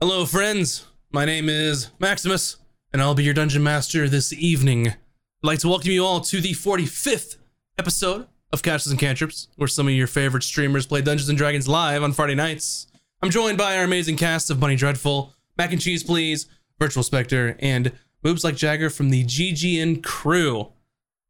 Hello, friends. My name is Maximus, and I'll be your dungeon master this evening. I'd like to welcome you all to the 45th episode of Couches and Cantrips, where some of your favorite streamers play Dungeons and Dragons live on Friday nights. I'm joined by our amazing cast of Bunny Dreadful, Mac and Cheese Please, Virtual Spectre, and Moves Like Jagger from the GGN crew.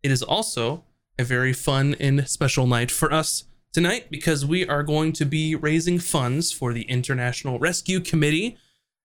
It is also a very fun and special night for us tonight because we are going to be raising funds for the International Rescue Committee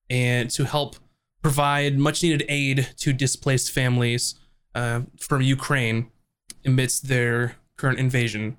and to help provide much needed aid to displaced families uh, from Ukraine amidst their current invasion.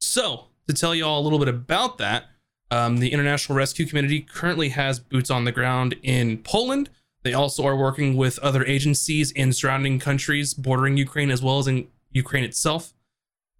So, to tell you all a little bit about that, um, the International Rescue Committee currently has boots on the ground in Poland. They also are working with other agencies in surrounding countries bordering Ukraine as well as in Ukraine itself.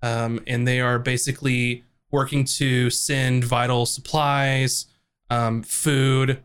Um, and they are basically working to send vital supplies, um, food,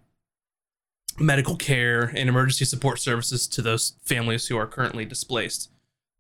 medical care, and emergency support services to those families who are currently displaced.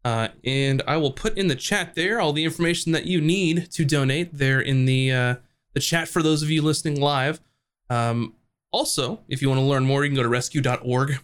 Uh, and I will put in the chat there all the information that you need to donate there in the uh, the chat for those of you listening live. Um, also, if you want to learn more, you can go to rescue.org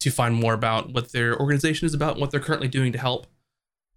to find more about what their organization is about and what they're currently doing to help.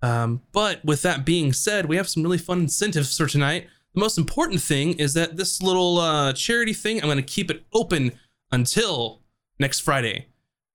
Um, but with that being said, we have some really fun incentives for tonight. The most important thing is that this little uh, charity thing, I'm going to keep it open until next Friday.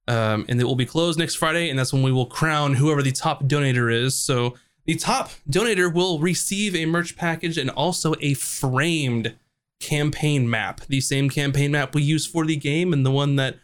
Um, and it will be closed next Friday, and that's when we will crown whoever the top donator is. So the top donator will receive a merch package and also a framed campaign map, the same campaign map we use for the game and the one that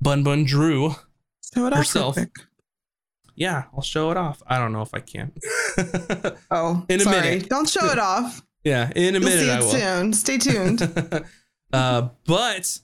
Bun Bun drew off herself. Yeah, I'll show it off. I don't know if I can. Oh, In a sorry. minute. Don't show it off. yeah, in a You'll minute see I it will. soon. Stay tuned. uh, but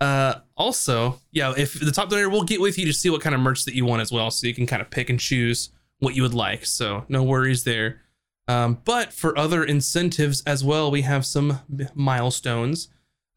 uh, also, yeah, if the top donator will get with you to see what kind of merch that you want as well, so you can kind of pick and choose what you would like. So no worries there. Um, but for other incentives as well, we have some milestones.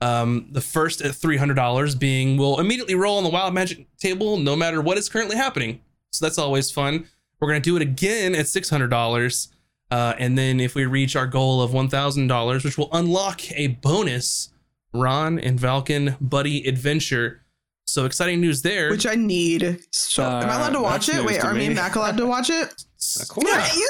Um, the first at three hundred dollars being we'll immediately roll on the Wild Magic table no matter what is currently happening. So that's always fun. We're gonna do it again at six hundred dollars. Uh, and then if we reach our goal of $1,000, which will unlock a bonus Ron and Valken Buddy Adventure. So exciting news there. Which I need. So, am I allowed to Uh, watch it? Wait, news to are me and. Mac allowed to watch it? Of course. Yeah, you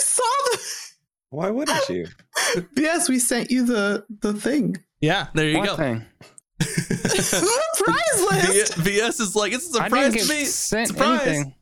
saw the. Why wouldn't you? Yes, we sent you the the thing. yeah, there you What go. thing? Prize list V- VS is like, it's a surprise didn't to me. sent Surprise. anything.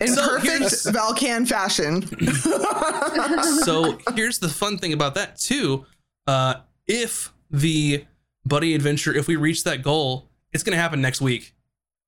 In So perfect here's- Valken fashion. so here's the fun thing about that too. Uh, if the Buddy Adventure, if we reach that goal, it's gonna happen next week.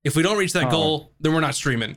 If we don't reach that Oh. goal, then we're not streaming.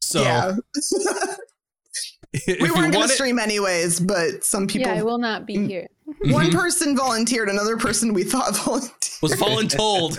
So yeah, we weren't going want to it, stream anyways, but some people. yeah, I will not be Mm. here. One Mhm. person volunteered, another person we thought volunteered was voluntold.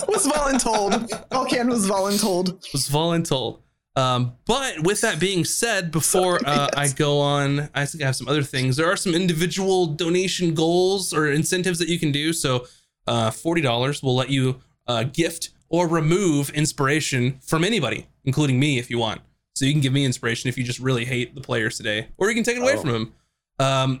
was voluntold. Valken was voluntold. was voluntold. Um, but with that being said, before uh, I go on, I think I have some other things. There are some individual donation goals or incentives that you can do. So, uh, forty dollars will let you uh, gift or remove inspiration from anybody, including me, if you want. So you can give me inspiration if you just really hate the players today, or you can take it away Oh. from them. Um,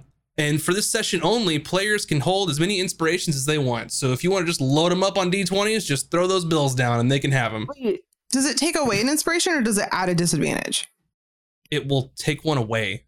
and for this session only, players can hold as many inspirations as they want. So if you want to just load them up on d20s, just throw those bills down and they can have them. Wait, does it take away an inspiration or does it add a disadvantage? it will take one away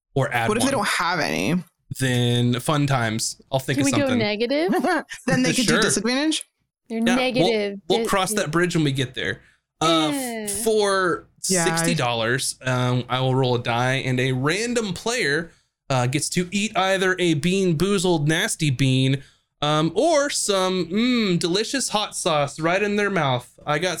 or add What if one. they don't have any? Then fun times. I'll think Can of something. Can we something. go negative? then they could Sure. do disadvantage. They're Yeah, negative. We'll Dis- cross that bridge when we get there. Uh, Yeah. f- for Yeah, I- sixty dollars, um, I will roll a die, and a random player uh, gets to eat either a BeanBoozled nasty bean, um, or some mm, delicious hot sauce right in their mouth. I got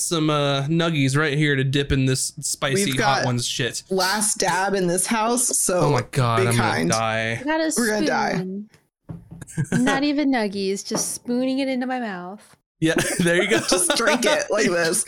some uh, nuggies right here to dip in this spicy We've hot one's shit. Last dab in this house, so Oh my god, be I'm kind. gonna die. Got a We're gonna die. Not even nuggies, just spooning it into my mouth. Yeah, there you go. just drink it like this.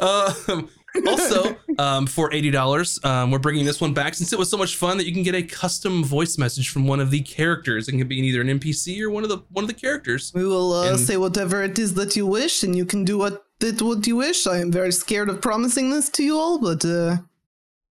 um, also, um, for eighty dollars, um, we're bringing this one back since it was so much fun that you can get a custom voice message from one of the characters. It can be either an NPC or one of the one of the characters. we will uh, And- say whatever it is that you wish, and you can do what it what you wish. I am very scared of promising this to you all, but uh,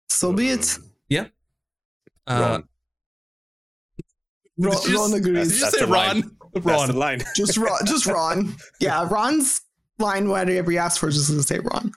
so be it. Yeah. Uh, Ron. Ron, Ron agrees. Did you That's say a. Ron? That's Ron. the line. Just Ron. Just Ron. Yeah, Ron's line. Whatever he ask for, is just gonna say Ron.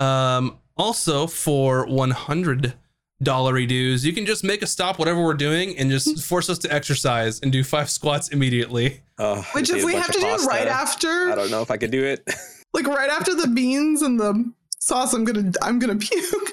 Um, also for one hundred dollar dues, you can just make a stop whatever we're doing and just force us to exercise and do five squats immediately. Oh, Which I if we have of to do pasta. right after, I don't know if I could do it. like right after the beans and the sauce, I'm gonna I'm gonna puke.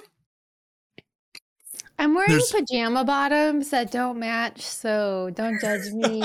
I'm wearing There's- pajama bottoms that don't match, so don't judge me.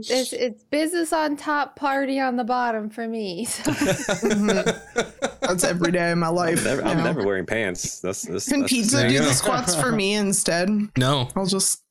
It's, it's, it's business on top, party on the bottom for me. So. That's every day of my life. I'm never, I'm never wearing pants. That's, that's Can that's- pizza do the squats for me instead? no. I'll just.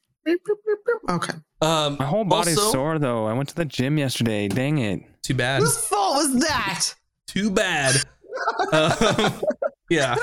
Okay. Um, My whole body's also- sore though. I went to the gym yesterday. Dang it. Too bad. Whose fault was that? Too bad. Um, yeah.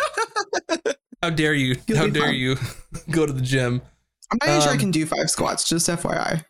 How dare you? You'll How dare fine. you go to the gym? I'm not even sure I Um, can do five squats. Just FYI.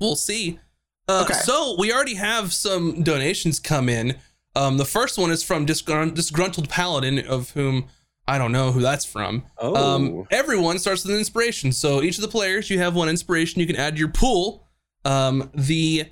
We'll see. Uh, Okay. So we already have some donations come in. Um, the first one is from Disgrun- Disgruntled Paladin, of whom I don't know who that's from. Oh, Um, everyone starts with an inspiration. So each of the players, you have one inspiration you can add to your pool. Um, the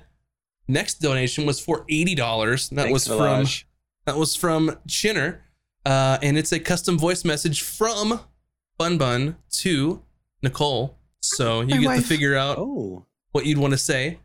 next donation was for eighty dollars. That thanks, was from Village. that was from Chinner, uh, and it's a custom voice message from Bun Bun to Nicole. So you My get to figure out Oh, what you'd want to say.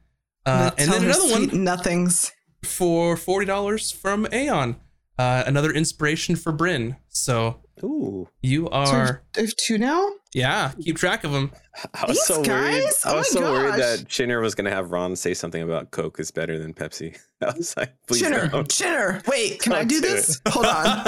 Uh, gonna and then another one Nothings. for forty dollars from Aeon. Uh, another inspiration for Bryn. So ooh. you So I have- are, I have two now. yeah. Keep track of them. I was Thanks, so worried. I Oh was my so worried that Chinner was gonna have Ron say something about Coke is better than Pepsi. I was like, please Chinner, don't. Chinner. Wait, can I Don't do do this? Hold on.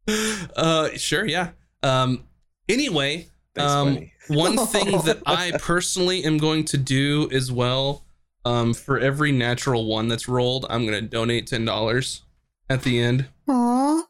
uh, sure, yeah. Um, anyway, Thanks, um, buddy. one thing that I personally am going to do as well, um, for every natural one that's rolled, I'm gonna donate ten dollars at the end. Aw.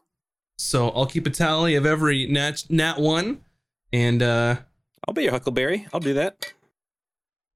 So I'll keep a tally of every nat nat one, and uh, I'll be your Huckleberry. I'll do that.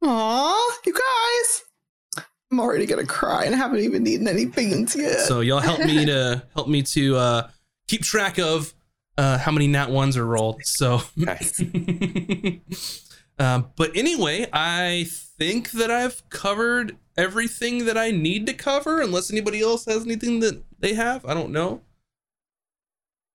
Aw, you guys. I'm already gonna cry and I haven't even eaten any beans yet. so y'all help me to help me to uh, keep track of uh, how many nat ones are rolled. So, Okay. um, but anyway, I think that I've covered everything that I need to cover, unless anybody else has anything that they have. I don't know.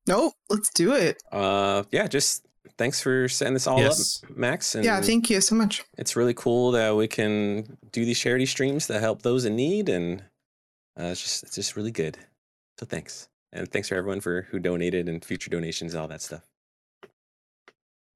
nope, let's do it. Uh, yeah, just thanks for setting this all Yes. up, Max. And Yeah, thank you so much. it's really cool that we can do these charity streams that help those in need, and uh, it's just it's just really good. So thanks, and thanks for everyone for who donated and future donations and all that stuff.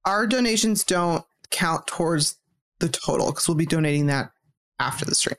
Our donations don't count towards the total because we'll be donating that after the stream.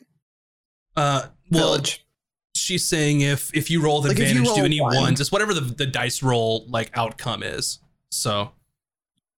Uh, well, Village. she's saying if if you roll with Like, if you advantage, do any one. ones, just whatever the the dice roll like outcome is. So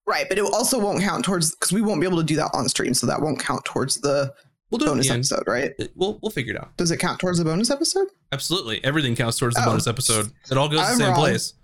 Right, but it also won't count towards because we won't be able to do that on stream, so that won't count towards the we'll do it bonus the episode, right? It- We'll we'll figure it out. Does it count towards the bonus episode? Absolutely, everything counts towards the Oh. bonus episode. It all goes to the I'm same wrong. place.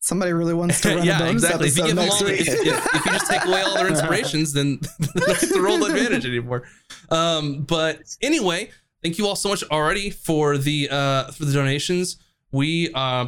Somebody really wants to run a yeah, bonus exactly. If you episode give next all, week. if, if, if you just take away all their inspirations, then they don't roll advantage anymore. Um, but anyway, thank you all so much already for the uh for the donations. We uh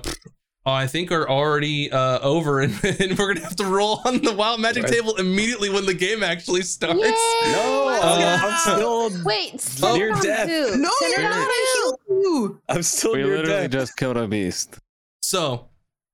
I think are already uh over and, and we're gonna have to roll on the wild magic Right. table immediately when the game actually starts. Yay! No, Let's Uh. I'm still Wait, send Near death. too. no, Send you're not on gonna heal you. I'm still We near literally death. just killed a beast. So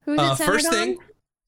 Who's uh, first thing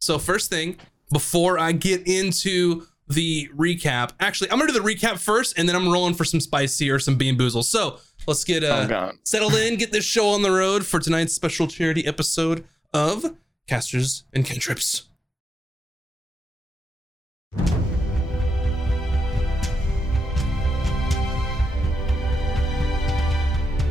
so first thing before i get into the recap actually i'm gonna do the recap first and then i'm rolling for some spicy or some bean boozle so let's get oh uh god. settled in get this show on the road for tonight's special charity episode of casters and cantrips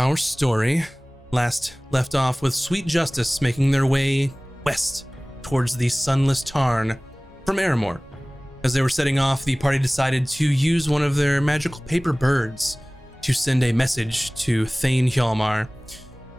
Our story last left off with Sweet Justice making their way west towards the sunless Tarn from Aramor. As they were setting off, the party decided to use one of their magical paper birds to send a message to Thane Hjalmar.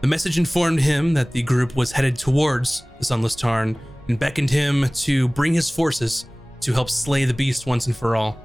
The message informed him that the group was headed towards the Sunless Tarn and beckoned him to bring his forces to help slay the beast once and for all.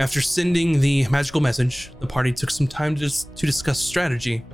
After sending the magical message, the party took some time to, dis- to discuss strategy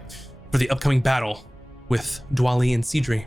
for the upcoming battle with Dwali and Sidri.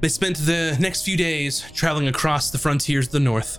They spent the next few days traveling across the frontiers of the north.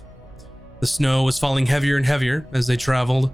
The snow was falling heavier and heavier as they traveled,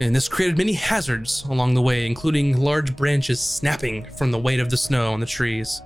and this created many hazards along the way, including large branches snapping from the weight of the snow on the trees.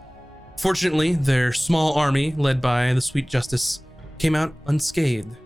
Fortunately, their small army, led by the Sweet Justice, came out unscathed.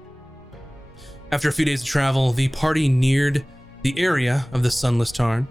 After a few days of travel, the party neared the area of the Sunless Tarn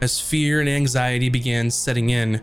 as fear and anxiety began setting in.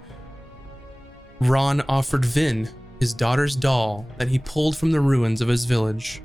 Ron offered Vin his daughter's doll that he pulled from the ruins of his village.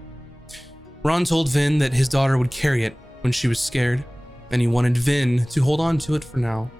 Ron told Vin that his daughter would carry it when she was scared, and he wanted Vin to hold on to it for now.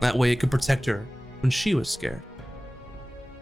That way it could protect her when she was scared.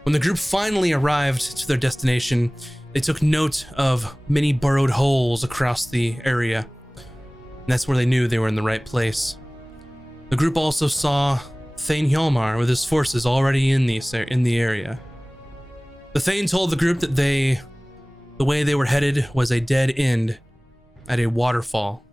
When the group finally arrived to their destination, they took note of many burrowed holes across the area. And that's where they knew they were in the right place. The group also saw Thane Hjalmar with his forces already in the, in the area. The Thane told the group that they the way they were headed was a dead end at a waterfall.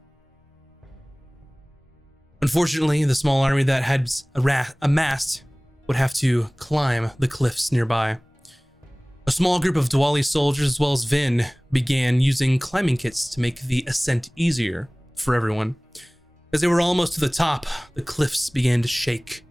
Unfortunately, the small army that had amassed would have to climb the cliffs nearby. A small group of Dwali soldiers, as well as Vin, began using climbing kits to make the ascent easier for everyone. As they were almost to the top, the cliffs began to shake.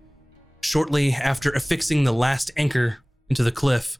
Shortly after affixing the last anchor into the cliff,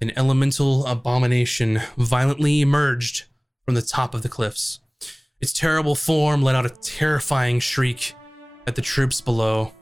an elemental abomination violently emerged from the top of the cliffs. Its terrible form let out a terrifying shriek at the troops below.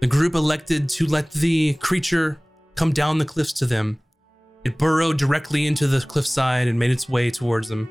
The group elected to let the creature come down the cliffs to them. It burrowed directly into the cliffside and made its way towards them.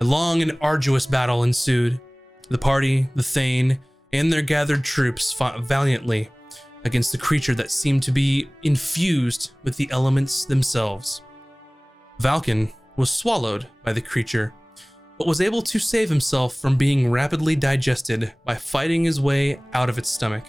A long and arduous battle ensued. The party, the Thane, and their gathered troops fought valiantly against the creature that seemed to be infused with the elements themselves. Valken was swallowed by the creature, but was able to save himself from being rapidly digested by fighting his way out of its stomach.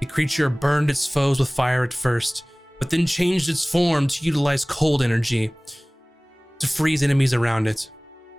The creature burned its foes with fire at first, but then changed its form to utilize cold energy to freeze enemies around it.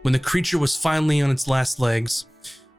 When the creature was finally on its last legs,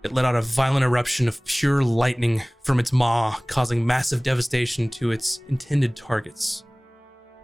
it let out a violent eruption of pure lightning from its maw, causing massive devastation to its intended targets.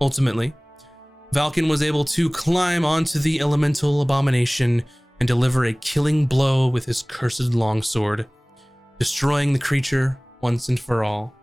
Ultimately, Valken was able to climb onto the elemental abomination and deliver a killing blow with his cursed longsword, destroying the creature once and for all.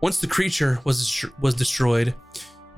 Once the creature was, was destroyed,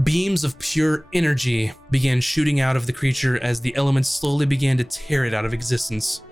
beams of pure energy began shooting out of the creature as the elements slowly began to tear it out of existence.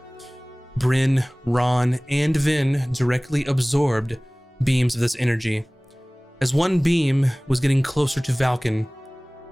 Bryn, Ron, and Vin directly absorbed beams of this energy. As one beam was getting closer to Valken,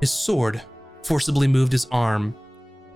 his sword forcibly moved his arm,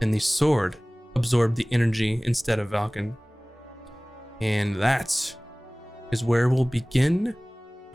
and the sword absorbed the energy instead of Valken. And that is where we'll begin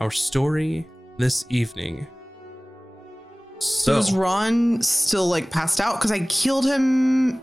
our story this evening. So, is Ron still like passed out? Because I healed him.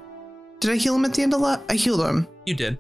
Did I heal him at the end of that? I healed him. you did.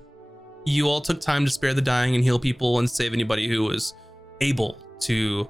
You all took time to spare the dying and heal people and save anybody who was able to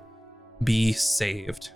be saved.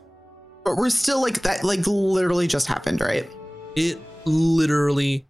But we're still like that, like literally just happened, right? It literally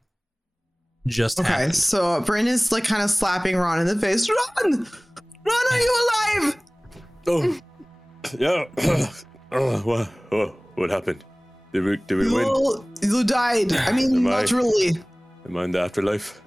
just Okay, happened. so Bryn is like kind of slapping Ron in the face. Ron! Ron, are you alive? Oh, yeah. oh, what, what, what happened? Did we, did we win? You, you died. I mean, Am not I- Am I in the afterlife?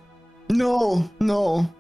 No, no.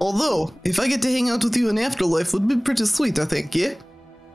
Although, if I get to hang out with you in afterlife, would be pretty sweet, I think, yeah?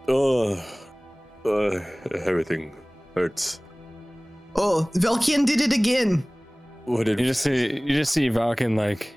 Oh, uh, everything hurts. Oh, Valkian did it again. What did You just see you just see Valken like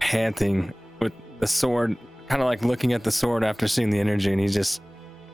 panting with the sword, kind of like looking at the sword after seeing the energy, and he's just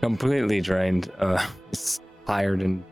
completely drained. Uh, he's tired and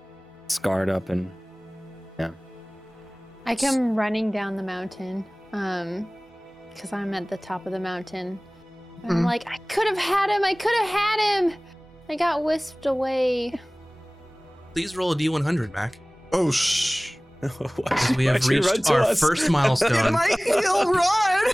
scarred up, and yeah. I come running down the mountain, um, because I'm at the top of the mountain. And I'm Mhm. like, I could have had him. I could have had him. I got whisked away. Please roll a D100, Mac. Oh, shh. Why As should- we have should you run reached our us? first It milestone. might heal Ron.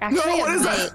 Actually, what it is might. that?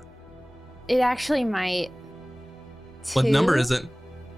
It actually might. What number is it?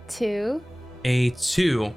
Two. A two.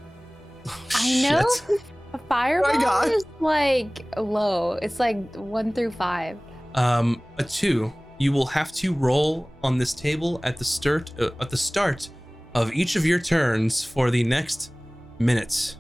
I know. Shit. A fireball God. is like low. It's like one through five. Um, a two. You will have to roll on this table at the start uh, at the start of each of your turns for the next minute,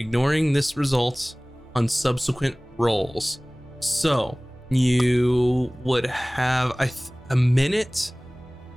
ignoring this result on subsequent rolls. So you would have I th- a minute.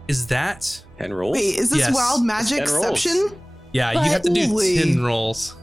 Is that? Ten rolls. Wait, is this Yes. wild magic exception? Yeah, you have to do Holy. ten rolls,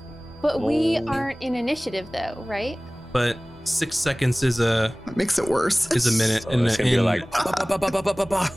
But we Oh. aren't in initiative though, right? but six seconds is a That makes it worse. is a minute. So and it's gonna be like. "Ba, ba, ba, ba, ba, ba, ba, ba."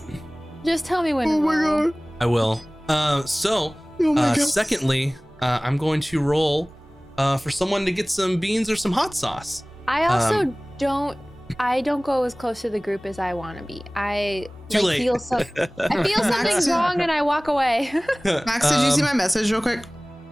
Just tell me when. Oh my god. I will. Uh, so Oh Uh, secondly, uh, I'm going to roll uh, for someone to get some beans or some hot sauce. I also Um, don't. I don't go as close to the group as I want to be. I Too like, late. feel so. I feel something's wrong and I walk away. Max, did you see Um, my message real quick?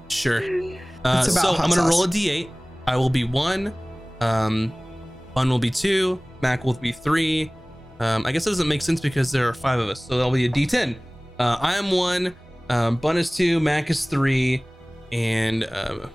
Sure. Uh, It's about so hot I'm gonna sauce. roll a d8. I will be one. Um, Bun will be two. Mac will be three. Um, I guess it doesn't make sense because there are five of us, so that'll be a d10. Uh, I am one. Um, Bun is two. Mac is three, and uh,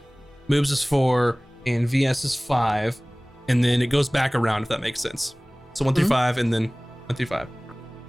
Moves is four, and VS is five, and then it goes back around if that makes sense. So one through Mhm. five, and then one through five.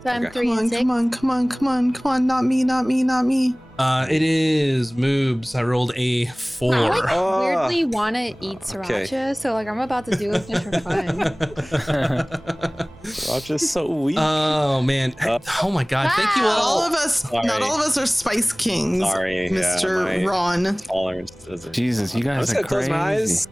so I'm Okay. three Come on, six. come on, come on, come on, come on. Not me, not me, not me. Uh, it is Moobs. I rolled a four. I like Oh. weirdly want to eat Okay. sriracha, so like I'm about to do it just for fun. I'm just so weak. oh man! Uh, oh my god! Thank you Not all all. of us, Sorry. not all of us are Spice Kings, Sorry, yeah, Mr. my- Ron. Tolerance doesn't. Jesus, you I'm guys just are gonna close crazy. my eyes.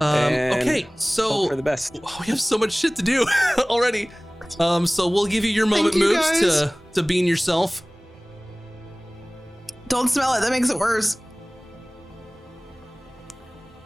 Um, okay, so for the best. oh, we have so much shit to do already. Um, so we'll give you your moment, you, Moves, guys. to to bean yourself. Don't smell it. That makes it worse.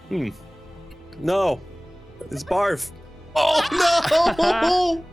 Hmm. No, it's barf. Oh no!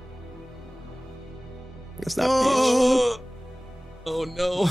It's not Oh. oh no!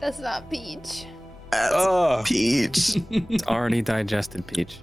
That's not peach. That's Oh, peach. It's already digested, Peach.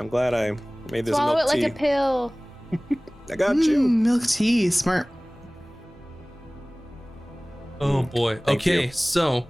I'm glad I made this Swallow milk it like tea. a pill. I got you. Mm, milk tea, smart. Oh boy. Thank okay, you. so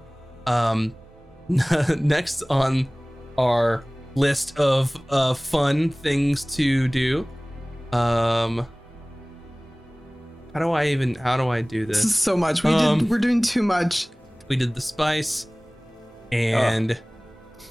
um next on our list of uh fun things to do. Um how do I even how do I do This this? is so much. We Um, did. We're doing too much. We did the spice and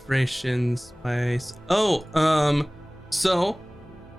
ration spice. Oh, um so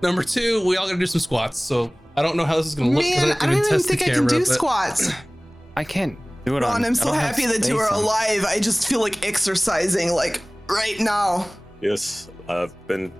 number 2, we all got to do some squats. So I don't know how this is going to look. Man, I don't even test the think I can do but- squats. I can't do it on. Ron, I'm so happy that you are on- alive. I just feel like exercising, like right now. Yes, I've been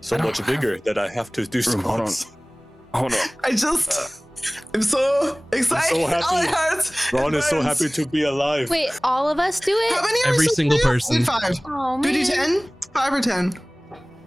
so I don't much have- bigger that I have to do Room, hold on. squats. Hold on. I just, I'm so excited. so happy. Oh, it hurts. Ron It is so happy to be alive. Wait, all of us do How it? many Every supposed single person. Five. Oh Do we man. ten? Five or ten?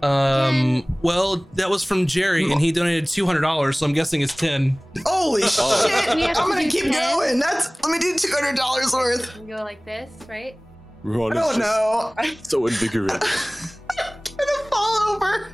Um. Well, that was from Jerry, and he donated two hundred dollars, so I'm guessing it's ten. Holy Oh. shit! We have I'm to gonna do keep 10? going. That's let me do two hundred dollars worth. You go like this, right? Ron I is don't just know. I so invigorated. I'm gonna fall over.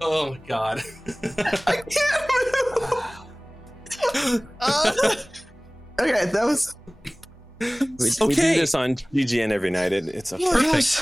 Oh my god. I can't move. Uh, okay, that was. we, we do this on GGN every night. It, it's a Oh my gosh.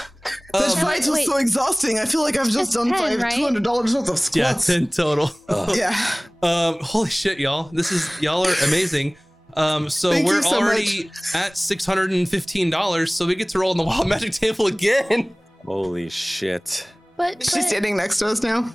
This Um, fight was Wait. so exhausting. I feel like I've just It's done 10, five right? two hundred dollars worth of squats. yeah, squats. ten total. Yeah. Um. Holy shit, y'all! This is y'all are amazing. Um. So Thank we're so already at six hundred and fifteen dollars, so we get to roll on the wild magic table again. holy shit. But, She's but standing next to us now.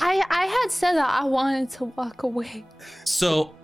I I had said that I wanted to walk away. So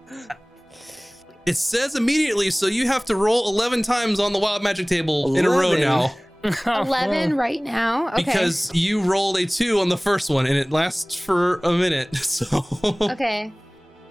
it says immediately, so you have to roll eleven times on the wild magic table in a row 11? now Eleven right now. Okay. because you rolled a two on the first one, and it lasts for a minute. So Okay.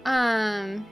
Um.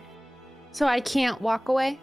So I can't walk away.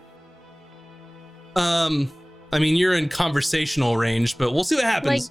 Um, I mean, you're in conversational range, but we'll see what happens.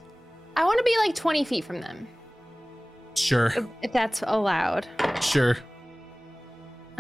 I want to be like twenty feet from them, sure, if- if that's allowed. sure.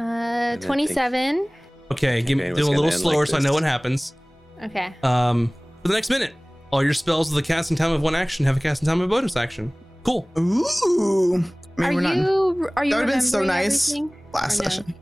Uh, I twenty-seven. Okay, give me do a little slower like so I know what happens. Okay. Um, for the next minute, all your spells with a casting time of one action have a casting time of bonus action. Cool. Ooh. Maybe are we're not you are you That would've been so nice. last no? session.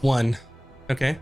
One. Okay,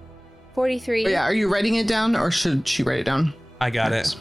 43. But yeah, are you writing it down or should she write it down? I got it.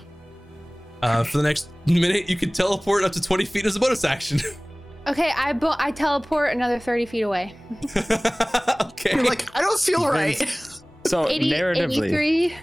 Uh, for the next minute, you can teleport up to 20 feet as a bonus action. Okay, I bo- I teleport another 30 feet away. okay. You're like, I don't feel right. So 80, narratively, 83.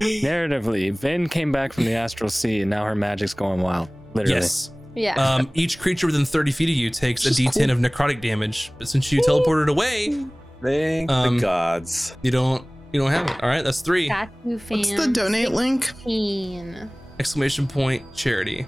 narratively, Vin came back from the astral sea, and now her magic's going wild. Literally. yes. Yeah. Um, each creature within 30 feet of you takes a Which is d10 cool. of necrotic damage, but since you teleported away, Thank Um, the gods. you don't you don't have it. All right, that's three. Statue fan. What's the donate link? 16. Exclamation point charity.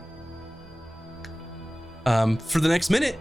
Um, for the next minute,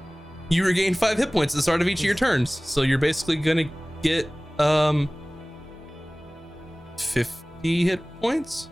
you regain five hit points at the start of each of your turns. So you're basically gonna get um 50 hit points.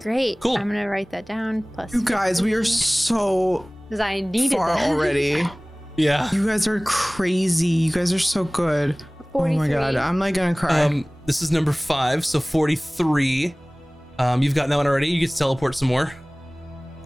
Great. Cool. I'm gonna write that down. Plus. You guys, we are so Because I needed far that. already. Yeah. You guys are crazy. You guys are so good. Oh my god, I'm like gonna cry. Um, this is number five, so 43. Um, you've gotten that one already. You get to teleport some more.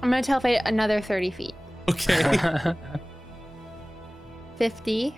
I'm gonna teleport another 30 feet. Okay. 50.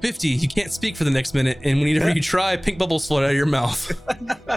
50. You can't speak for the next minute, and whenever you try, pink bubbles float out of your mouth.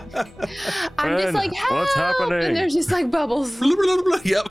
I'm just Fred, like, help! what's happening? And there's just like bubbles. Yep.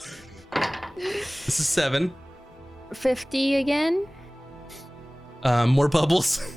This is seven. 50 again. Um, more bubbles.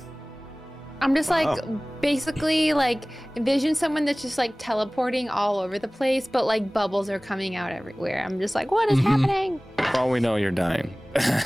I'm just like Wow. basically like envision someone that's just like teleporting all over the place, but like bubbles are coming out everywhere. I'm just like, what is Mhm. happening? For all we know, you're dying.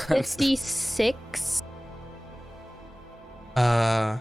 56. Uh,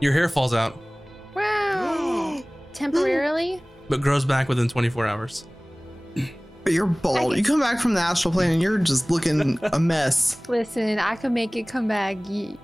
your hair falls out, Wow. Temporarily? but grows back within 24 hours. But you're bald. I- You come back from the astral plane and you're just looking a mess. Listen, I can make it come back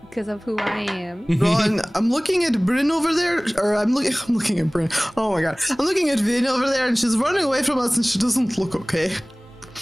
because of who I am. Ron, I'm looking at Bryn over there, or I'm looking. I'm looking at Bryn. Oh my god, I'm looking at Vin over there, and she's running away from us, and she doesn't look okay.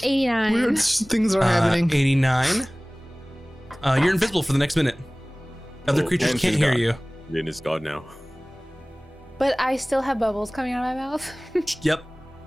89. Weird things are Uh, happening. 89. Uh, you're invisible for the next minute. Other Oh, creatures can't hear gone. you. Vin is god now. But I still have bubbles coming out of my mouth. Yep.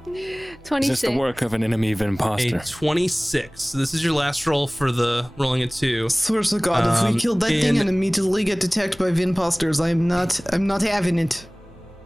Is 26. this the work of an enemy of A imposter? 26. So this is your last roll for the rolling a two. Swear to God, if um, we kill that thing in- and immediately get attacked by Vinposters, I'm not. I'm not having it.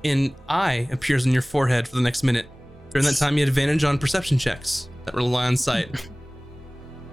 An eye appears in your forehead for the next minute. During that time, you had advantage on perception checks that rely on sight.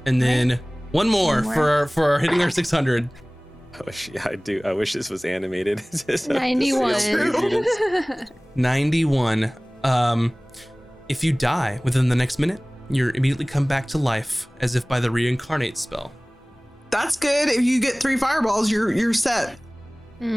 And then one more, One more. for our, for our hitting our 600. I wish, yeah, I do. I wish this was animated. Just to see how 91. crazy it is. 91. Um, if you die within the next minute, you're immediately come back to life as if by the reincarnate spell. That's good. If you get three fireballs, you're you're set.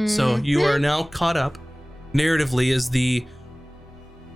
So you are now caught up narratively as the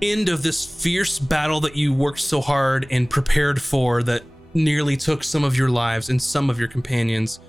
end of this fierce battle that you worked so hard and prepared for that nearly took some of your lives and some of your companions.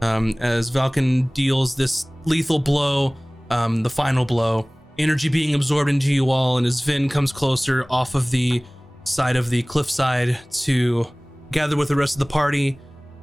Um, as Valken deals this lethal blow, um, the final blow, energy being absorbed into you all, and as Vin comes closer off of the side of the cliffside to gather with the rest of the party,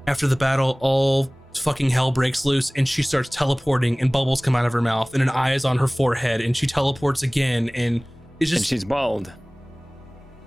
after the battle, all fucking hell breaks loose and she starts teleporting and bubbles come out of her mouth and an eye is on her forehead and she teleports again and it's and she's bald.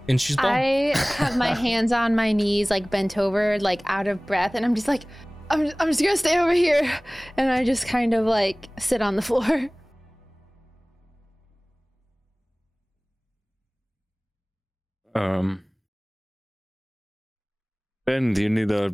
and she's bald. I have my hands on my knees, like bent over, like out of breath, and I'm just like, I'm, I'm just gonna stay over here. And I just kind of like sit on the floor. Um. Ben, do you need a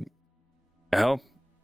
help?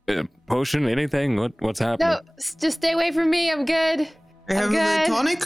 A potion? Anything? What What's happening? No, just stay away from me. I'm good. I have I'm a tonic.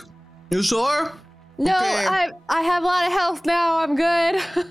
You sure? No, Okay. I I have a lot of health now. I'm good.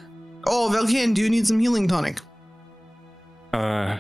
Oh, Velkin, do you need some healing tonic? Uh.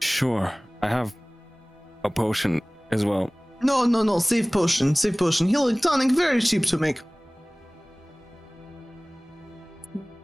Sure. I have a potion as well. No, no, no. Save potion. Save potion. Healing tonic, very cheap to make.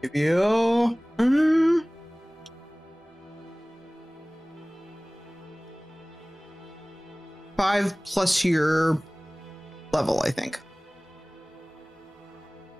Give you. Mm, five plus your level, I think.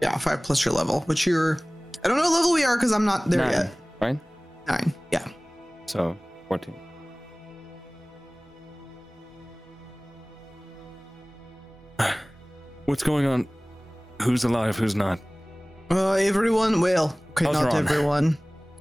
Yeah, five plus your level, which you're. I don't know what level we are because I'm not there Nine, yet. right? Nine. Yeah. So fourteen. What's going on? Who's alive? Who's not? Uh, everyone. Well, okay, How's not Ron? everyone.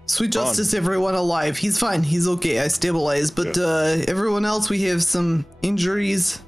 Sweet Ron. justice, everyone alive. He's fine. He's okay. I stabilized. But uh, everyone else, we have some injuries,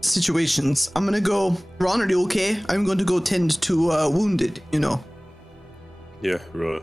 situations. I'm gonna go. Ron, are you okay? I'm going to go tend to uh, wounded. You know. Yeah, Ron,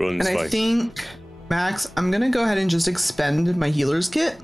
Ron's And I think, Max, I'm gonna go ahead and just expend my healer's kit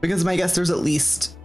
because my guess there's at least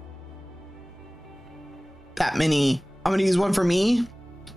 that many. I'm gonna use one for me,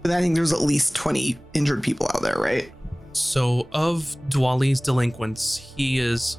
but I think there's at least 20 injured people out there, right? So, of Dwali's delinquents, he is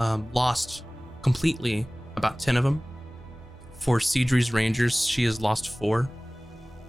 um, lost completely about 10 of them. For Sidri's Rangers, she has lost four.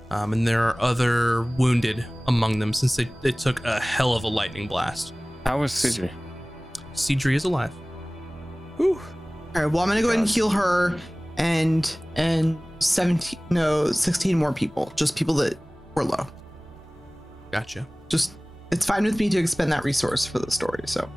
Um, and there are other wounded among them since they, they took a hell of a lightning blast. How was Sidri? Cedri is alive. Whew. All right. Well, I'm gonna go ahead and heal her and and 17 no 16 more people, just people that were low. Gotcha. Just it's fine with me to expend that resource for the story. So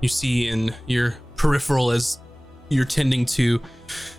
you see in your peripheral as you're tending to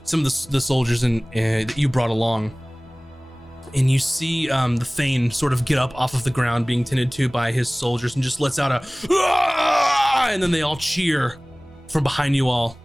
some of the, the soldiers and uh, that you brought along and you see um, the thane sort of get up off of the ground being tended to by his soldiers and just lets out a "Ah!" and then they all cheer from behind you all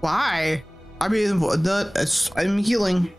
why? I mean, the, I'm healing.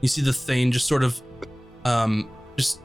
you see the thane just sort of um just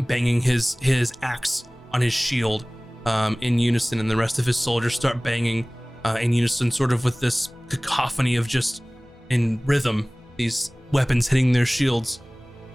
banging his his axe on his shield um in unison and the rest of his soldiers start banging uh, in unison sort of with this cacophony of just in rhythm these weapons hitting their shields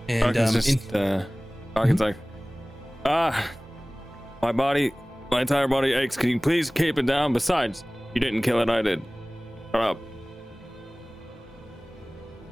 and Falcon's um, in- just, uh, Falcon's like, ah, my body, my entire body aches. Can you please keep it down? Besides, you didn't kill it, I did. Shut up.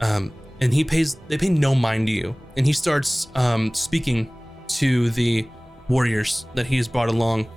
um, and he pays they pay no mind to you and he starts um, speaking to the warriors that he has brought along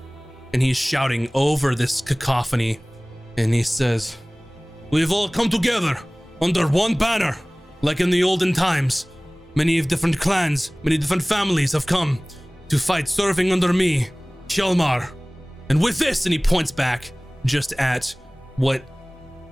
and he's shouting over this cacophony and he says we've all come together under one banner like in the olden times many of different clans many different families have come to fight serving under me Hjalmar and with this and he points back just at what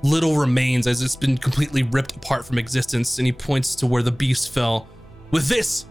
little remains as it's been completely ripped apart from existence, and he points to where the beast fell. With this,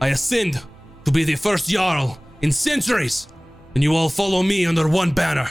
I ascend to be the first Jarl in centuries, and you all follow me under one banner.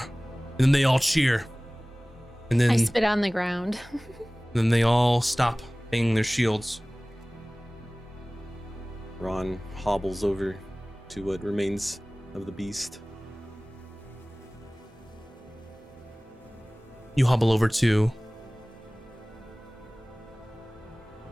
And then they all cheer. And then, I spit on the ground. then they all stop banging their shields. Ron hobbles over to what remains of the beast. You hobble over to.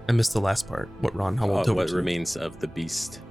I missed the last part. What Ron hobbled Uh, over what to. remains of the beast.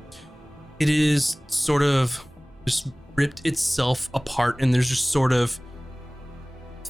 it is sort of just ripped itself apart and there's just sort of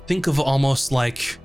think of almost like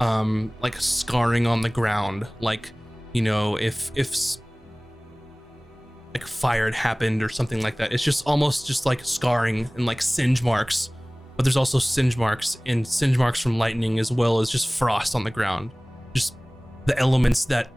um like scarring on the ground like you know if if like fire had happened or something like that. It's just almost just like scarring and like singe marks. But there's also singe marks and singe marks from lightning as well as just frost on the ground. Just the elements that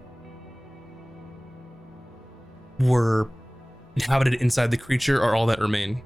were inhabited inside the creature are all that remain.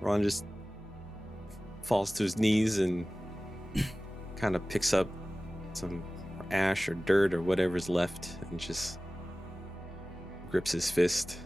Ron just falls to his knees and kind of picks up some ash or dirt or whatever's left and just grips his fist.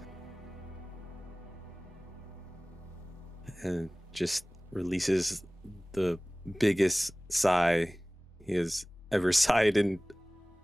And just releases the biggest sigh he has ever sighed in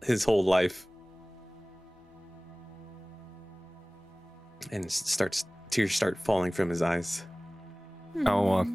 his whole life. And starts tears start falling from his eyes. I'll walk.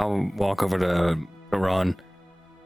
I'll walk over to, to Ron,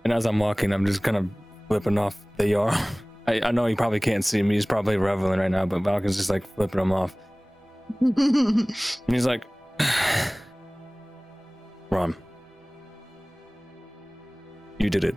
and as I'm walking, I'm just kind of flipping off the Jarl. I, I know he probably can't see me. He's probably reveling right now, but Valken's just like flipping him off, and he's like, "Ron, you did it.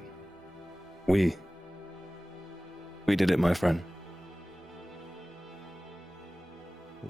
We. We did it, my friend."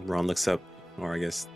Ron looks up, or I guess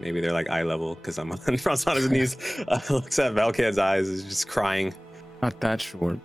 maybe they're like eye level because I'm on Ron's on his knees. Uh, looks at Valken's eyes, is just crying. Not that short.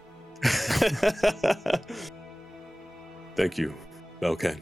Thank you, Valken.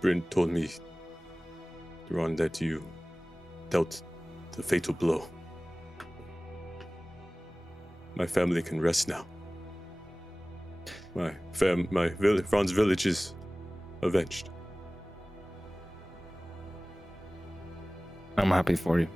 Bryn told me, Ron, that you dealt the fatal blow. My family can rest now. my fam, my village, Franz village is avenged. I'm happy for you.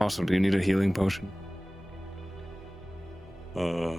Also, do you need a healing potion? Uh,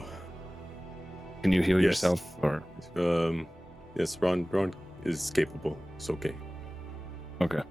Can you heal Yes. yourself or um, yes, Ron, Ron is capable. It's okay. okay?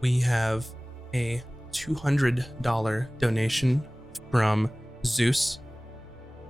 we have a $200 donation from Zeus,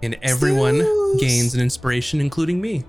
and everyone Zeus. gains an inspiration, including me,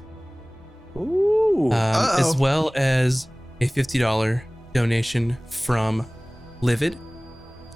Ooh. um, as well as a $50 donation from Livid,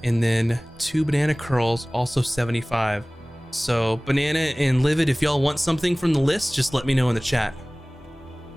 and then two banana curls, also 75. So, banana and livid, if y'all want something from the list, just let me know in the chat.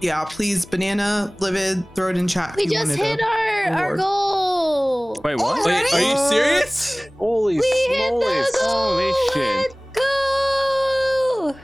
Yeah, please, banana, livid, throw it in chat. if We you just wanted hit to. our, our goal. Wait, what? Oh, Wait, are you serious? Holy we hit the goal. Holy shit. Let's go.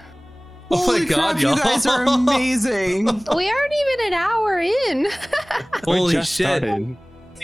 Oh my God, crap, you y'all. guys are amazing. We aren't even an hour in. Holy just shit. started.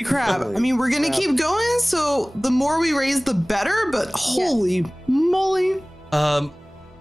Crap. I mean, we're gonna crap. keep going, so the more we raise, the better. But holy moly, Um,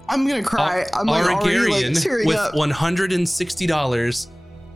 I'm gonna cry. I'm like already like tearing with up. $160.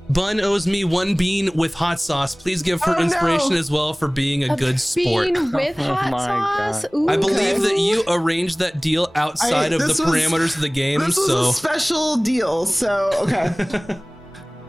Bun owes me one bean with hot sauce. Please give her Oh, inspiration no. as well for being a good sport. Bean with Oh hot my sauce. Ooh. I believe Okay. that you arranged that deal outside I- of the was- parameters of the game, This was so a special deal, so okay.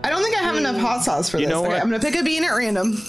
I don't think I have enough hot sauce for You this. know Okay, what? I'm gonna pick a bean at random,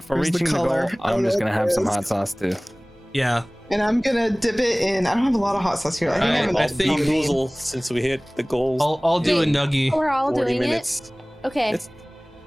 For Here's the reaching the, color. goal, I don't I'm oh, just gonna have some hot sauce too. yeah. and I'm gonna dip it in. I don't have a lot of hot sauce here. I think I, have Alright, enough I I'll think- bean. Bean since we hit the goals. I'll, I'll do a Wait. nuggy. We're all doing minutes. it. Okay. It's-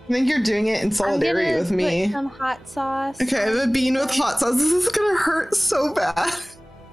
I think you're doing it in I'm solidarity gonna with put me. Some hot sauce. Okay, I have a bean with hot sauce. This is gonna hurt so bad.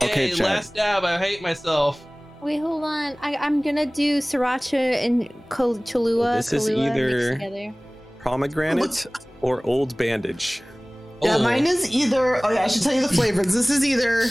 Okay, Chad. dab. I hate myself. Wait, hold on. I, I'm gonna do sriracha and Kol- Cholula. This is either- mixed together. Pomegranate or old bandage. Yeah, Oh. mine is either. Oh yeah, I should tell you the flavors. This is either.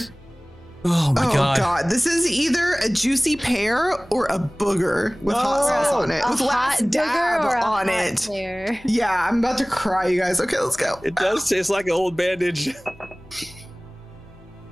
Oh my oh god. god. this is either a juicy pear or a booger with hot oh, sauce on it, A with hot last dab or a on hot it. pear? Yeah, I'm about to cry, you guys. Okay, let's go. It does taste like an old bandage.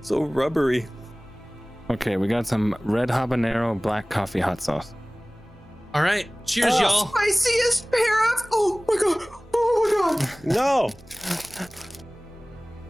so rubbery. Okay, we got some red habanero black coffee hot sauce. All right. Cheers, Oh. y'all. Spiciest pear. of- Oh my god. Oh my god. No.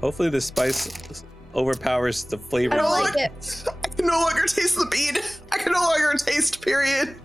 Hopefully the spice overpowers the flavor. I don't like it. I can no longer taste the bean. I can no longer taste. Period.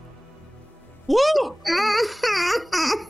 Woo! Mhm.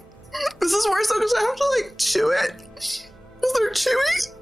This is worse though because I have to like chew it. Is there chewing?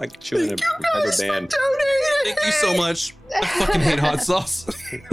Like chewing a Thank you rubber guys for band. donating. Thank you so much. I fucking hate hot sauce.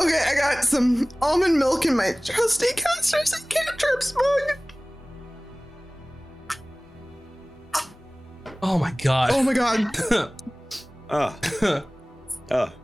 Okay, I got some almond milk in my trusty casters and cantrips mug. oh my god. Oh my god. Ah. Ah.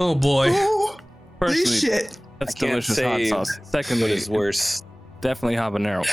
oh boy. Oh, Firstly, this shit. that's I can't delicious say hot sauce. What Secondly, is worse? definitely habanero.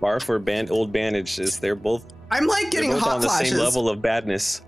Barf or band old bandages. They're both, I'm like they're getting both hot on the flashes. same level of badness.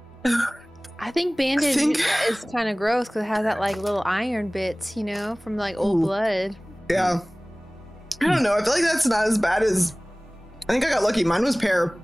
I think bandage think- is kind of gross because it has that like little iron bits, you know, from like old Ooh. blood. Yeah. I don't know. I feel like that's not as bad as. I think I got lucky. Mine was pear.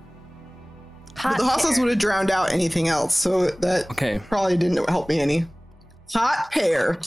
Hot but the hot sauce would have drowned out anything else, so that Okay, probably didn't help me any. Hot pear.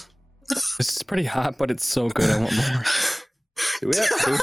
this is pretty hot, but it's so good. I want more. Do we have,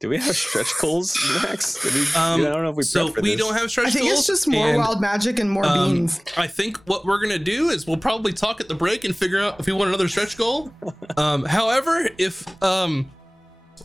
do, do we have stretch goals, Max? Did we, Um, I don't know if we so for we this. don't have stretch I think goals, it's just more and, wild magic and more um, beans. I think what we're gonna do is we'll probably talk at the break and figure out if we want another stretch goal. Um, however, if um,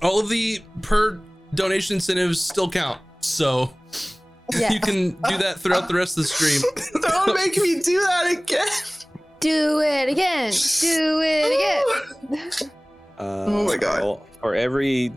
all of the per donation incentives still count, so Yeah. you can do that throughout the rest of the stream. Don't make me do that again. Do it again. Do it again. Uh, Oh my God. well, for every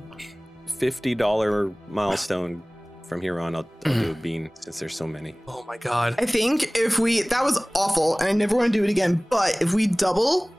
fifty dollar milestone from here on, I'll, I'll do a bean since there's so many. Oh my god. I think if we that was awful, and I never want to do it again. But if we double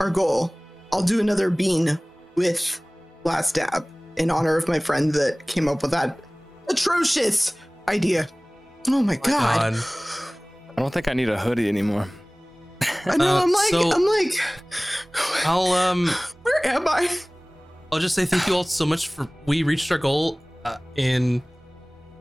our goal, I'll do another bean with last dab in honor of my friend that came up with that atrocious idea. Oh my god! God. I don't think I need a hoodie anymore. I know. Uh, I'm like, so- I'm like, I'll um, where am I? I'll just say thank you all so much for we reached our goal uh, in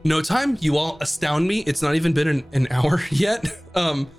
no time. You all astound me. It's not even been an, an hour yet. Um,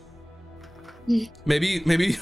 maybe, maybe,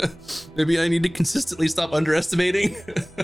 maybe I need to consistently stop underestimating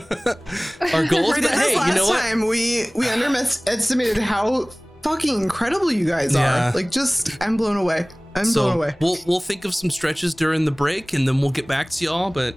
our goals. Right, But hey, last you know what? time we we underestimated how fucking incredible you guys Yeah. are. Like, just I'm blown away. I'm blown away. We'll we'll think of some stretches during the break and then we'll get back to y'all, but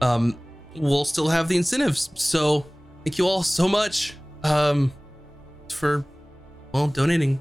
um we'll still have the incentives. So thank you all so much um for well donating.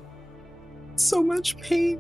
So much pain.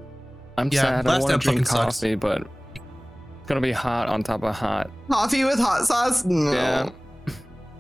I'm Yeah, sad. I last want to time drink fucking sucks. coffee, but it's gonna be hot on top of hot. Coffee with hot sauce? No. Yeah.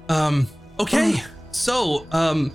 Um okay. so um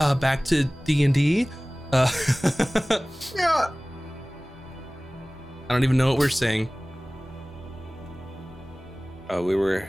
uh back to D&D. Uh Yeah. I don't even know what we're saying. Uh, we were,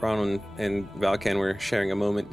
Ron and Valken were sharing a moment.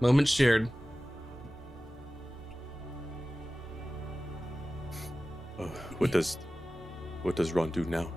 Moment shared. Uh, what does, what does Ron do now?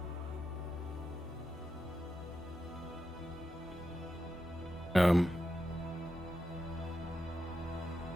Um,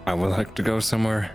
I would like to go somewhere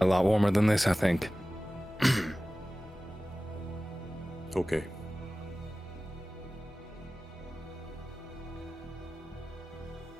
a lot warmer than this. I think. Okay.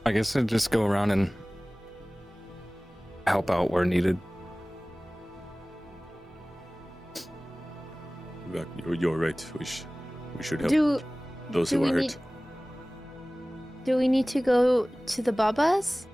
I guess I'd just go around and help out where needed. You're, you're right. We, sh- we should help Do those do who we are hurt. do we need to go to the Babas?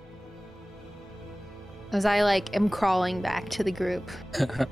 As I like am crawling back to the group, but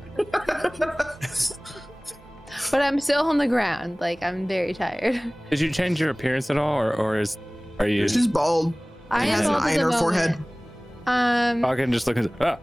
I'm still on the ground. Like I'm very tired. Did you change your appearance at all, or, or is are you? She's bald. I and am has an eye in the her forehead. Um. I can just look at. Ah.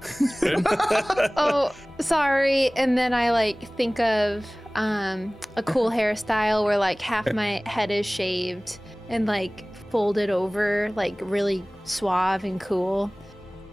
oh, sorry. And then I like think of um a cool hairstyle where like half my head is shaved and like folded over, like really suave and cool.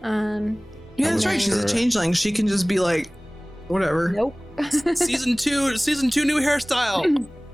Um. Yeah, that's right. She's a changeling. She can just be like, whatever. Nope. season 2, season 2 new hairstyle.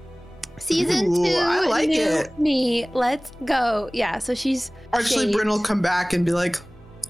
Season Ooh, two, I like new it. Me, let's go. Yeah. So she's Actually, shaved. Bryn will come back and be like,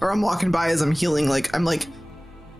or I'm walking by as I'm healing. Like, I'm like,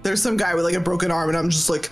there's some guy with like a broken arm, and I'm just like,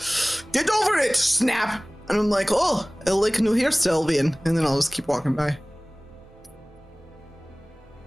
get over it, snap. And I'm like, oh, I like new hairstyle, Vian. And then I'll just keep walking by.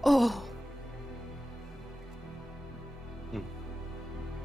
Oh, hmm.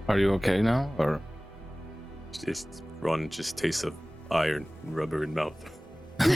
Are you okay now, or? Just, Ron just tastes of iron rubber and mouth.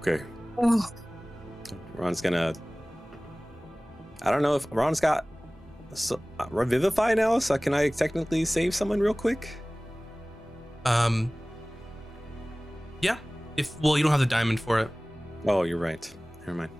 Okay. Oh, Ron's gonna. I don't know if Ron's got so, uh, revivify now. So can I technically save someone real quick? Um Yeah. If well, you don't have the diamond for it. Oh, you're right. Never mind.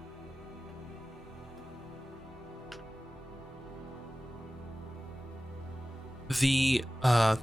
The uh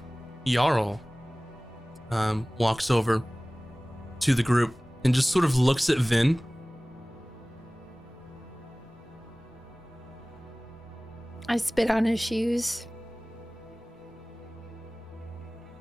Jarl um walks over to the group and just sort of looks at Vin. I spit on his shoes.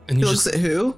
And he he's looks just at who?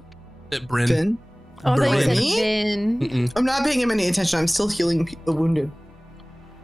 at Bryn. Finn. Oh, I thought you said Brittany? Vin. Mm-mm. I'm not paying him any attention. I'm still healing the wounded.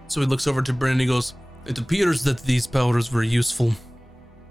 So he looks over to Bryn and he goes, It appears that these powders were useful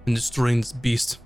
in destroying this beast.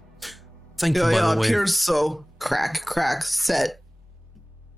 Thank you, Yeah, by yeah, the way. appears so. Crack, crack, set,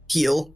heal.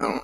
Oh,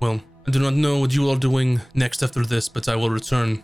Well, I do not know what you are doing next after this, but I will return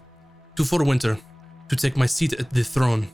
to Forwinter to take my seat at the throne.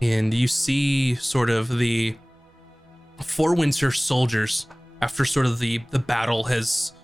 And you see sort of the Forwinter soldiers, after sort of the, the battle has,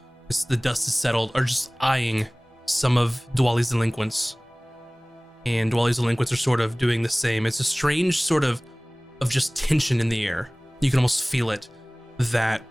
the dust has settled, are just eyeing some of Dwali's delinquents. And Dwali's delinquents are sort of doing the same. It's a strange sort of of just tension in the air. You can almost feel it that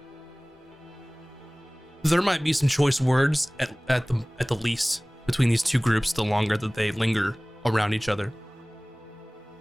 there might be some choice words at, at the at the least between these two groups the longer that they linger around each other.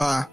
uh.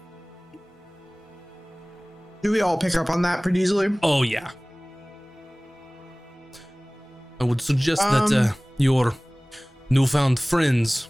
Do we all pick up on that pretty easily? Oh yeah. I would suggest Um, that uh, your newfound friends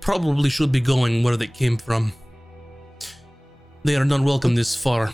probably should be going where they came from. They are not welcome this far.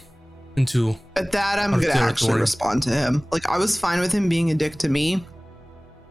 into At that, I'm gonna actually respond to him. Like I was fine with him being a dick to me,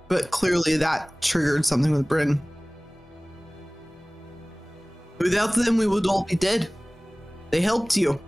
but clearly that triggered something with Bryn. Without them, we would all be dead. They helped you.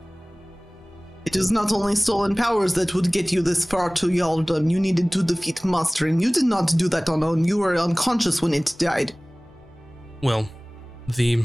It is not only stolen powers that would get you this far to Yaldon. You needed to defeat Monster, and you did not do that on alone. You were unconscious when it died. well, the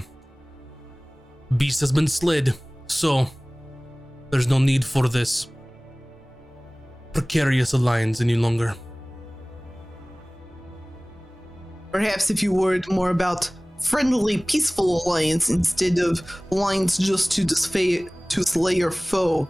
beast has been slid, so there's no need for this precarious alliance any longer. Perhaps if you worried more about friendly, peaceful alliance instead of alliance just to disfay to slay your foe,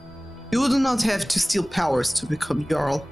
you would not have to steal powers to become Jarl.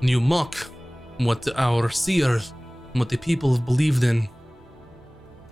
You mock what our seers, what the people have believed in.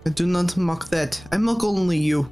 I do not mock that. I mock only you.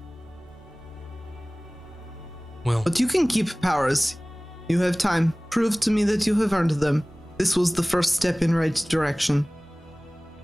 Well, But you can keep powers. You have time. Prove to me that you have earned them. This was the first step in right direction.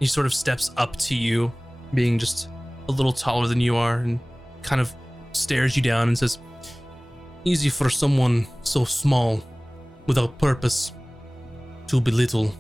he sort of steps up to you, being just a little taller than you are, and kind of stares you down and says, Easy for someone so small, without purpose, to belittle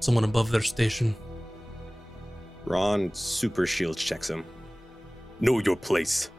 someone above their station. Ron super shield checks him. Know your place.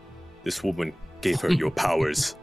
This woman gave her your powers.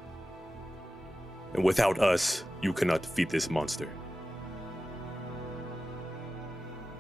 And without us, you cannot defeat this monster.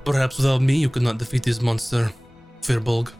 Perhaps without me, you could not defeat this monster, Firbolg.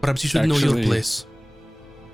Perhaps you should know your place.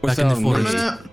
Back in the Without forest. I'm me,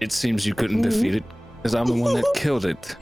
it seems you couldn't defeat it because I'm the one that killed it.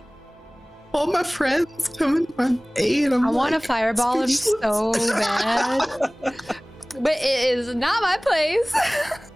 All my friends coming to my aid. I'm I want to like, fireball him speechless. so bad. but it is not my place.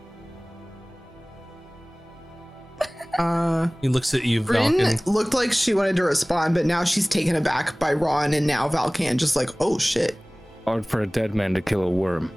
Uh, He looks at you, Bryn Valken. looked like she wanted to respond, but now she's taken aback by Ron, and now Valken just like, oh shit. Hard for a dead man to kill a worm.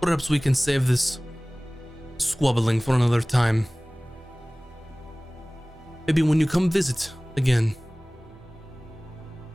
Perhaps we can save this squabbling for another time. Maybe when you come visit again.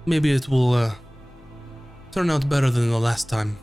Maybe it will uh, turn out better than the last time.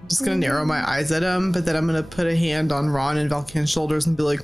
I'm just gonna narrow my eyes at him, but then I'm gonna put a hand on Ron and Valken's shoulders and be like,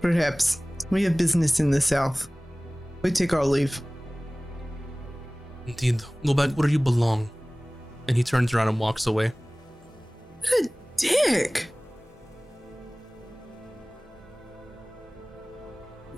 perhaps we have business in the south. We take our leave. Indeed, go back where do you belong. And he turns around and walks away. What a dick.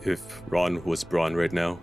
If Ron was Braun right now,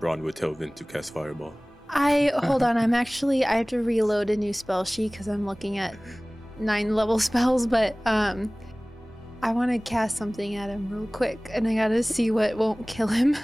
Braun would tell Vin to cast Fireball. I hold on. I'm actually I have to reload a new spell sheet because I'm looking at nine level spells, but um, I want to cast something at him real quick, and I gotta see what won't kill him.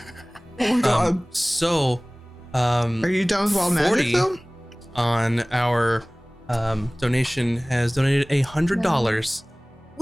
Oh my god. Um, so, um, Are you done with wild 40. magic though? on our um, donation has donated a hundred dollars,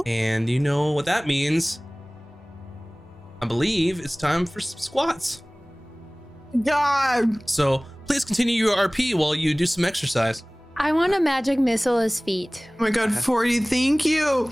and you know what that means. I believe it's time for some squats. God. So please continue your RP while you do some exercise. I want a magic missile as feet. Oh my god, 40, thank you.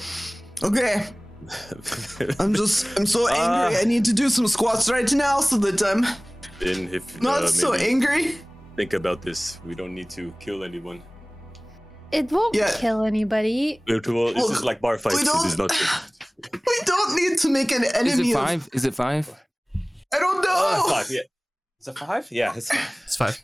Okay. I'm just I'm so angry. Ah. I need to do some squats right now so that I'm Vin, if not uh, so angry. think about this, we don't need to kill anyone. It won't Yeah. kill anybody. It will- This is like bar fights. we don't- is not. We don't need to make an Is enemy it of five? Is it five? I don't know. Oh, five. Yeah. Is it five? Yeah, it's five. It's five.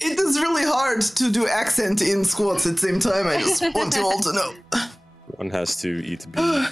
It is really hard to do accent in squats at the same time. I just want you all to know. One has to eat bean.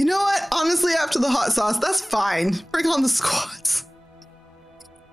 You know what? Honestly, after the hot sauce, that's fine. Bring on the squats.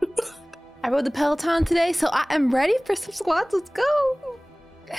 I rode the Peloton today, so I am ready for some squats. Let's go.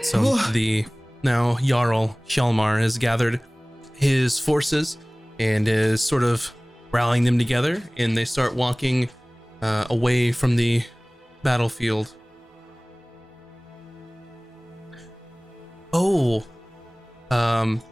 So the now Jarl Hjalmar has gathered his forces and is sort of rallying them together, and they start walking uh, away from the battlefield. Oh, um,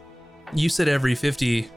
you said every fifty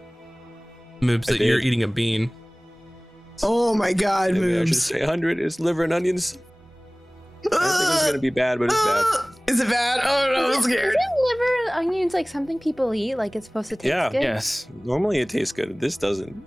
moves I that you're eating a bean. Oh my god, Maybe I should moves. say 100 is liver and onions. I didn't think it's gonna be bad, but it's bad. Uh, Is it bad? Oh no, I'm Isn't scared. liver and onions like something people eat? Like it's supposed to taste Yeah. good? Yes. Normally it tastes good. This doesn't.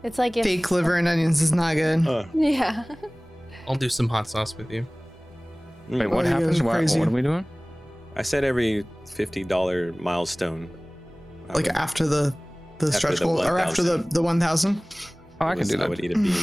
It's like if Fake liver and onions is not good. Uh, Yeah. I'll do some hot sauce with you. mm. Wait, what Oh, happens? guys What, what are we doing? I said every fifty dollar milestone. I Like would- after the the After stretch the goal or after the 1,000. the one thousand. Oh, I can was- do I that. would eat a bean.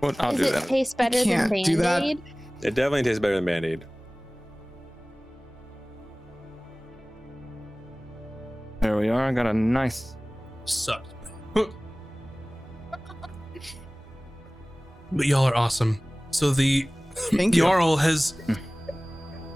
Well, I'll Does do it that. taste better than can't do that. Band-Aid? It definitely tastes better than Band Aid. There we are. I got a nice. Sucked. but y'all are awesome. So the Thank you. Jarl has hmm.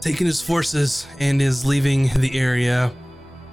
Taken his forces and is leaving the area,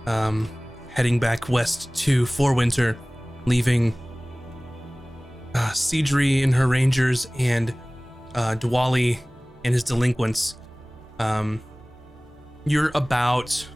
um, heading back west to Forwinter, leaving uh, and her rangers and uh, Dwali and his delinquents. Um, you're about,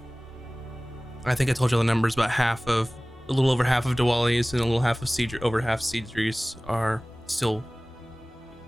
I think I told you the numbers, about half of, a little over half of Dwali's and a little half of Sidri, over half Sidri's are still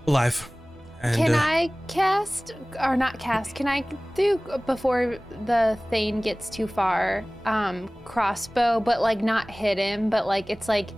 alive. And, Can uh, I cast or not cast? Can I do before the Thane gets too far? Um, crossbow, but like not hit him, but like it's like,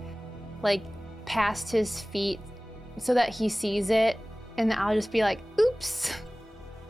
like past his feet, so that he sees it, and then I'll just be like, "Oops."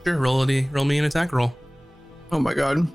Sure, roll a roll me an attack roll. Oh my god.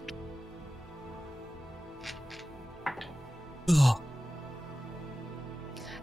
Ugh.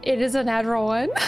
It is a natural one.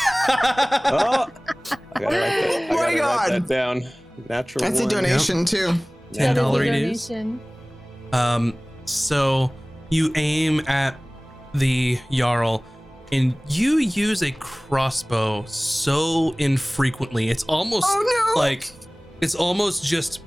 Oh, I gotta write that, I Oh my gotta write God. that down. Natural. That's a one. donation too. Ten dollar it is. donation. Um, so you aim at the Jarl, and you use a crossbow so infrequently. It's almost Oh no! like it's almost just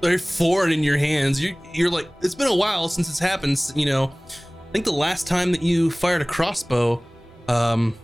very foreign in your hands. You you're like it's been a while since it's happened. You know, I think the last time that you fired a crossbow, um,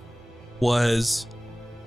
was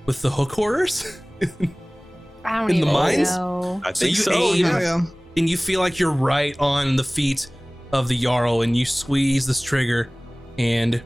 with the hook horrors, I don't In the mines? know. I So think you so. aim- oh, yeah, yeah. and you feel like you're right on the feet of the Jarl, and you squeeze this trigger, and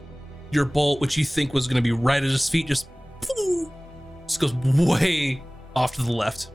your bolt, which you think was going to be right at his feet, just just goes way off to the left.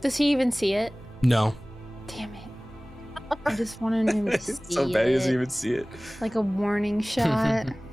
Does he even see it? No. Damn it. I just wanted him to see It's so bad he doesn't even see it. like a warning shot.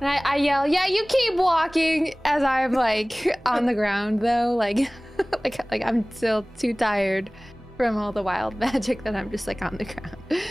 and I, I yell, "Yeah, you keep walking!" As I'm like on the ground, though, like, like, like I'm still too tired from all the wild magic that I'm just like on the ground.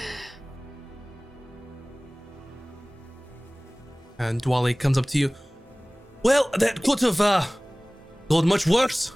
And Dwali comes up to you. Well, that could have uh, gone much worse.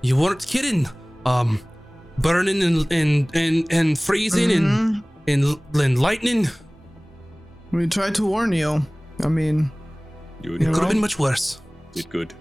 You weren't kidding. Um, burning and and and, and freezing and, Mhm. and and lightning. We tried to warn you. I mean, You You Could know? have been much worse. did good.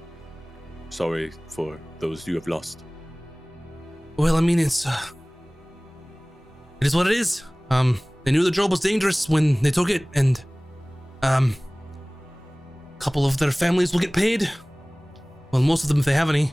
Sorry for those you have lost. Well, I mean, it's uh, it is what it is. Um, they knew the job was dangerous when they took it, and um, a couple of their families will get paid. Well, most of them, if they have any.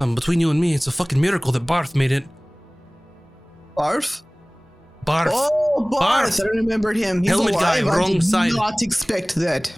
Um, between you and me, it's a fucking miracle that Barth made it. Barth? Barth. Oh, Barth! I remembered him. He's Helmet guy, alive. I did side. not expect that.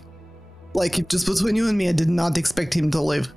Like, just between you and me, I did not expect him to live.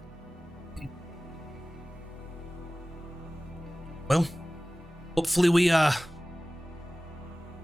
Well, hopefully we uh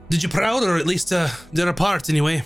did you proud, or at least uh did our part anyway.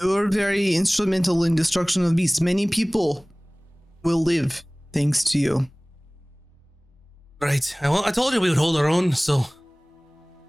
You were very instrumental in destruction of beasts. Many people will live thanks to you. Right. Well, I told you we would hold our own, so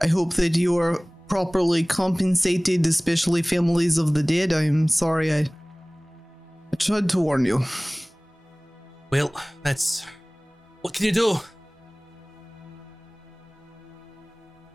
I hope that you are properly compensated, especially families of the dead. I'm sorry, I, I tried to warn you. well, that's what can you do?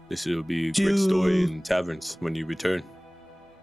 This will be a Do- great story in taverns when you return.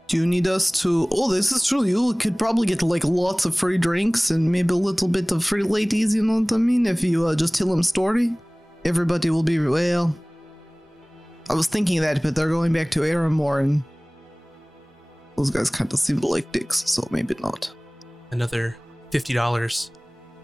Do you need us to? Oh, this is true. You could probably get like lots of free drinks and maybe a little bit of free ladies. You know what I mean? If you uh, just tell them story, everybody will be well. I was thinking that, but they're going back to Aramore, and those guys kind of seem like dicks, so maybe not. Another fifty dollars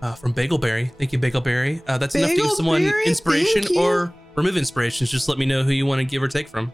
uh, from Bagelberry. Thank you, Bagelberry. Uh, that's enough to give someone Bagelberry, inspiration or remove inspirations. Just let me know who you want to give or take from.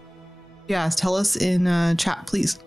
Yeah, tell us in uh, chat, please.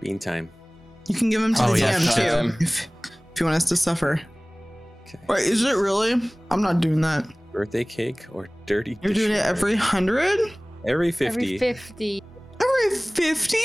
Bean time. You can give them to Oh, the yeah, DM too, if, if you want us to suffer. Okay. Wait, is it really? I'm not doing that. Birthday cake or dirty? You're doing it every hundred? Every fifty. Every 50. Every fifty?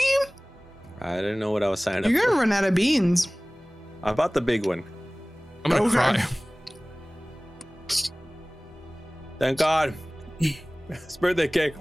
I didn't know what I was signing up for. You're gonna for. run out of beans. I bought the big one. I'm gonna Okay. cry. Thank God. it's birthday cake.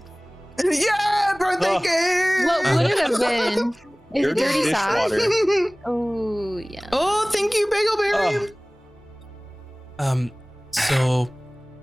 yeah, birthday Oh. cake. What would it have been? Is it Dirty dirty socks? dishwater. Oh, yeah. oh, thank you, Bagelberry. Oh. Um, so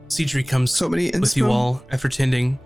Sidri comes So many with you inspo. all after tending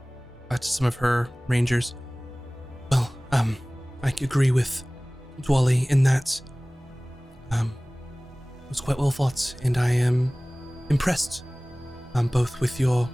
uh, to some of her rangers. Well, um, I agree with Dwali in that um, it was quite well fought, and I am impressed um, both with your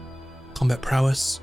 combat prowess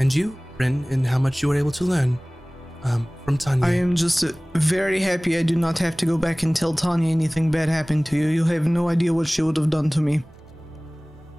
and you, Rin, and how much you were able to learn um, from Tanya. I am just uh, very happy I do not have to go back and tell Tanya anything bad happened to you. You have no idea what she would have done to me.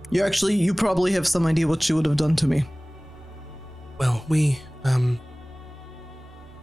You actually, you probably have some idea what she would have done to me. Well, we um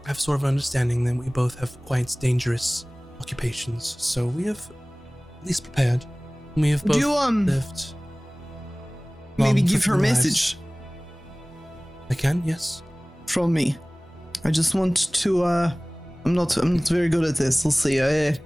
have sort of understanding that we both have quite dangerous occupations, so we have at least prepared. We have both Do you, um, lived. Maybe give her a lives. message I can, yes. from me. I just want to, uh, I'm not, I'm not very good at this. Let's see. I,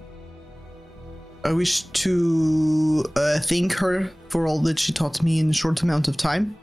I wish to uh, thank her for all that she taught me in a short amount of time.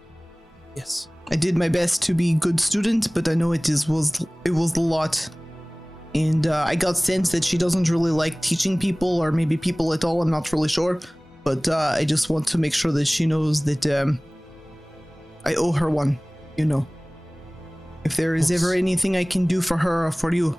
Yes. I did my best to be a good student, but I know it is was it was a lot. And uh, I got sense that she doesn't really like teaching people, or maybe people at all. I'm not really sure, but uh, I just want to make sure that she knows that um, I owe her one. You know, if there is ever anything I can do for her or for you,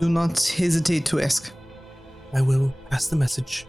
do not hesitate to ask. I will pass the message.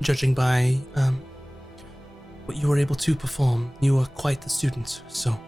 Judging by um what you were able to perform, you are quite the student, so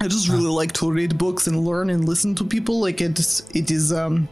I just really like to read books and learn and listen to people. Like it's it is um.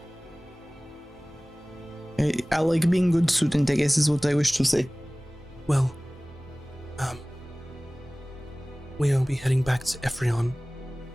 I, I like being good student. I guess is what I wish to say. Well, um, we'll be heading back to Ephrion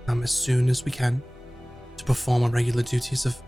um, as soon as we can to perform our regular duties of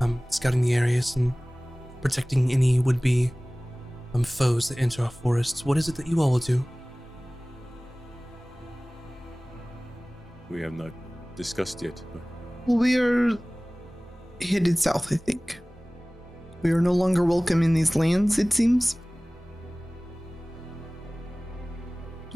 um, scouting the areas and protecting any would-be um, foes that enter our forests. What is it that you all will do? We have not discussed yet. but We are headed south. I think we are no longer welcome in these lands. It seems.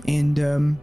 And um,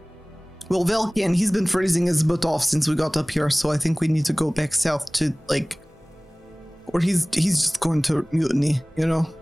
well, Valken, he's been freezing his butt off since we got up here. So I think we need to go back south to like, or he's he's just going to mutiny. You know.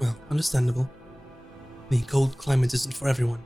Well, understandable. The cold climate isn't for everyone.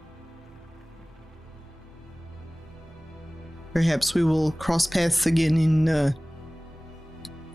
Perhaps we will cross paths again in uh,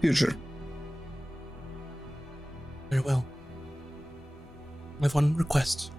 future. Very well. I have one request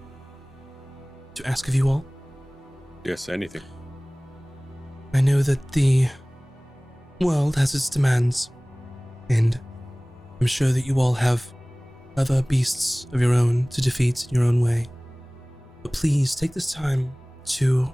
to ask of you all. Yes, anything. I know that the world has its demands, and I'm sure that you all have other beasts of your own to defeat in your own way. But please take this time to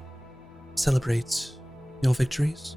celebrate your victories.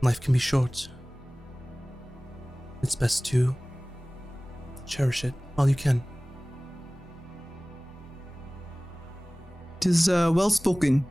Life can be short. It's best to cherish it while you can. It is uh, well spoken,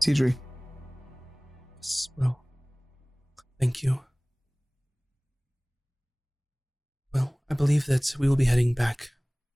Cedric. Yes, well, thank you. Well, I believe that we will be heading back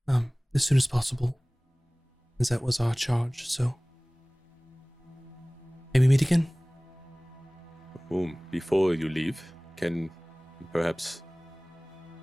um, as soon as possible, as that was our charge, so May we meet again. Um, before you leave, can perhaps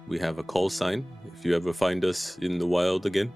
we have a call sign if you ever find us in the wild again?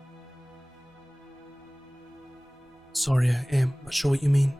Sorry, I am not sure what you mean.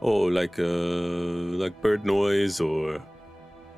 Oh, like uh, like bird noise or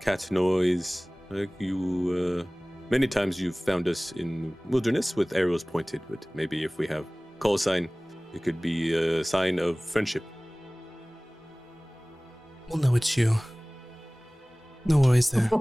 cat noise. Like you, uh, many times you've found us in wilderness with arrows pointed, but maybe if we have call sign, it could be a sign of friendship. We'll know it's you. No worries there.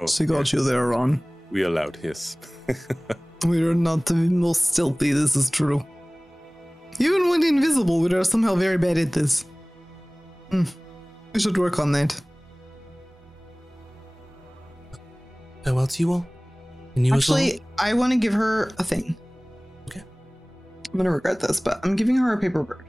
Oh, She got you there, Ron. We allowed, yes. We are not the most stealthy, this is true. Even when invisible, we are somehow very bad at this. Hmm. We should work on that. Farewell to you all. And you Actually, as I want to give her a thing. Okay. I'm gonna regret this, but I'm giving her a paper bird.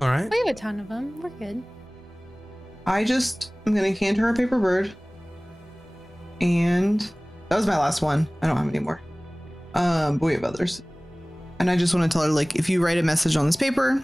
All right. We have a ton of them. We're good. I just I'm gonna hand her a paper bird. And that was my last one. I don't have any more. Um, but we have others. And I just want to tell her like if you write a message on this paper,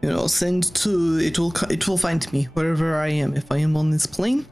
you know, send to it will it will find me wherever I am if I am on this plane.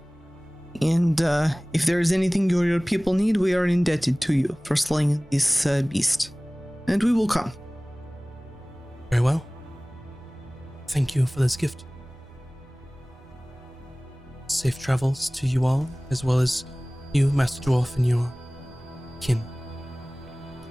And uh, if there is anything your, your people need, we are indebted to you for slaying this uh, beast, and we will come. Very well. Thank you for this gift. Safe travels to you all, as well as you, Master Dwarf, and your kin.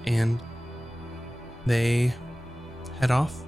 And they head off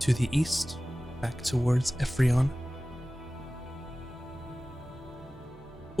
to the east, back towards Ephrion.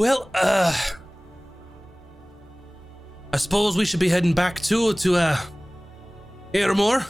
Well, uh. I suppose we should be heading back to to uh Airmore.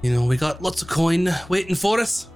You know, we got lots of coin waiting for us.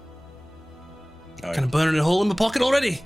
All right. Kind of burning a hole in my pocket already.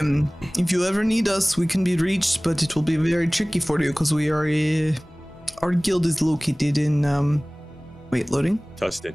Um, if you ever need us, we can be reached, but it will be very tricky for you because we are uh, our guild is located in um, wait, loading Tustin.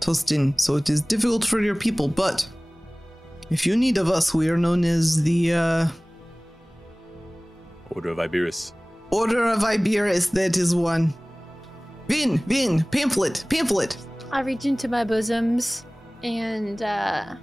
Tostin, so it is difficult for your people. But if you need of us, we are known as the uh, Order of Iberus. Order of Iberus. That is one. Vin, Vin, pamphlet, pamphlet. I reach into my bosoms and uh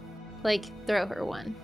like throw her one.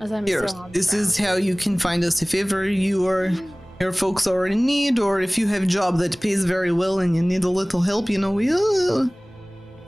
As I'm Here, still on the this is how you can find us if ever you or your folks are in need, or if you have a job that pays very well and you need a little help. You know, we uh,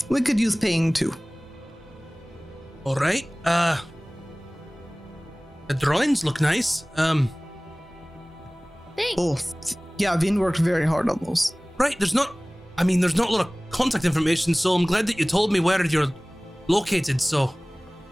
we could use paying too. All right. Uh, the drawings look nice. Um, Thanks. Oh, yeah, Vin worked very hard on those. right. There's not. I mean, there's not a lot of contact information, so I'm glad that you told me where you're located. So,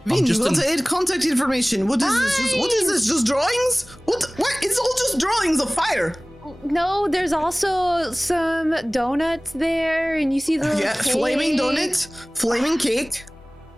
Vin, you just got in- to add contact information. What is this? Just, what is this? Just drawings? What? What? It's all just drawings of fire. No, there's also some donuts there, and you see the little Yeah, flaming cake. donut, flaming cake.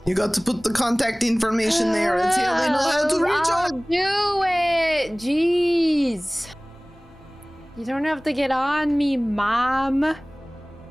You got to put the contact information there and see how they know how to reach I'll out. do it. Jeez. You don't have to get on me, mom.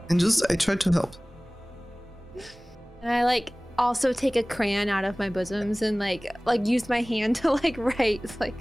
And just, I tried to help. And I like also take a crayon out of my bosoms and like like use my hand to like write like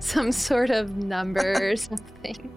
some sort of number or something.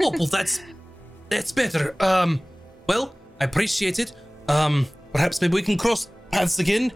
oh well, that's that's better. Um, well, I appreciate it. Um, perhaps maybe we can cross paths again.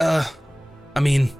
Uh, I mean,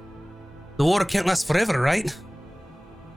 the war can't last forever, right?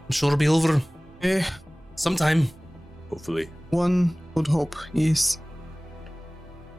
I'm sure it'll be over Eh, sometime. Hopefully. one would hope, yes.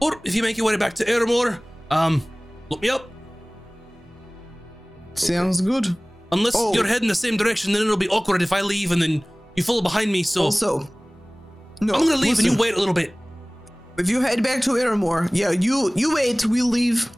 Or if you make your way back to Airmore, um, look me up. Sounds good. Unless Oh. you're heading the same direction, then it'll be awkward if I leave and then you follow behind me. So Also, no, I'm gonna leave and you wait a little bit. If you head back to Aramore, yeah, you you wait, we leave.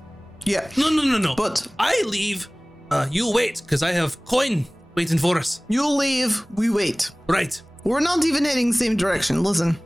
Yeah, No, no, no, no. but I leave. Uh, you wait, because I have coin waiting for us. you leave, we wait. Right. We're not even heading the same direction. Listen,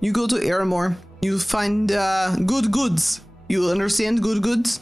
you go to Aramore, you find uh, good goods. You understand good goods?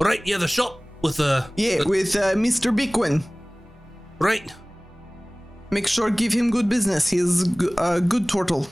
Right. Yeah, the shop with uh. Yeah, the- with uh, Mr. Bickwin. right. Make sure give him good business. He's a a good turtle.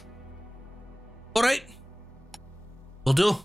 All right. Will do.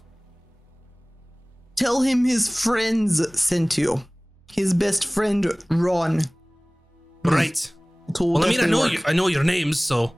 Tell him his friends sent you. His best friend Ron. Right. Told Well, I mean, I know work. you, I know your names, so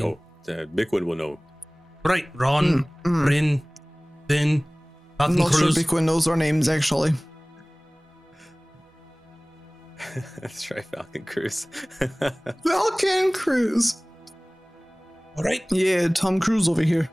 Oh, uh, Bigwood will know. right. Ron, Rin, Vin, I'm Falcon not sure Cruz. Knows our names actually. That's right, Falcon Cruise. Falcon Cruise. All right. Yeah, Tom Cruise over here.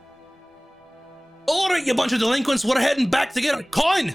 All right, you bunch of delinquents. We're heading back to get a coin.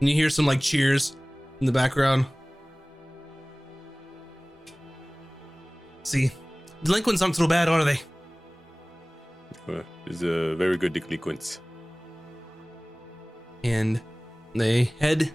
And you hear some like cheers in the background. See, delinquents aren't so bad, are they? Uh, He's a very good delinquents. and they head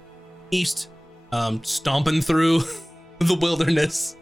east, um, stomping through the wilderness.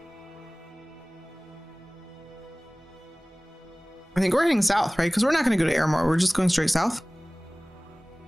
I think we're heading south, right? Because we're not going to go to Airmore. We're just going straight south.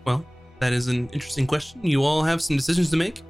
Well, that is an interesting question. You all have some decisions to make.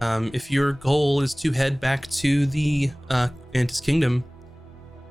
Um, if your goal is to head back to the uh, Vantis Kingdom,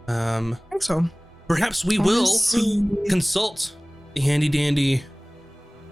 um, I think so. perhaps we Let's will see. consult the handy dandy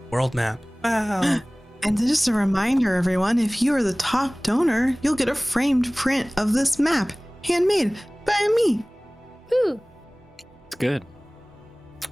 world map. Wow. And just a reminder, everyone, if you are the top donor, you'll get a framed print of this map, handmade by me. Ooh, It's good.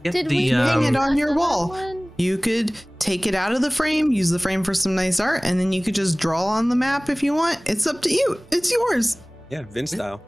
Yep, did the, we hang it um, on your wall. One? You could take it out of the frame, use the frame for some nice art, and then you could just draw on the map if you want. It's up to you. It's yours. Yeah, Vin style.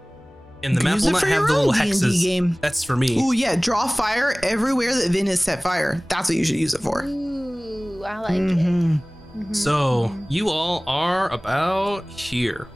and the map Use will not have the little own D&D hexes. game. That's for me. Oh yeah, draw fire everywhere that Vin has set fire. That's what you should use it for. Ooh, I like it. Mhm. Mhm, So you all are about here.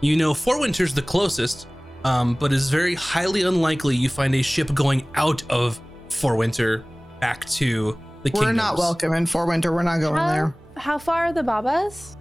You know, Four Winter's the closest, um, but it's very highly unlikely you find a ship going out of Four Winter back to the We're not kingdoms. welcome in Four Winter. We're not going how, there. how far are the Babas?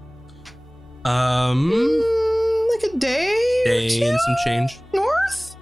Um, Mm, like a day, or day two and some change. north.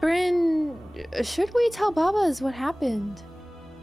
Bryn, should we tell Babas what happened?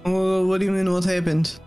Oh, what do you mean? What happened?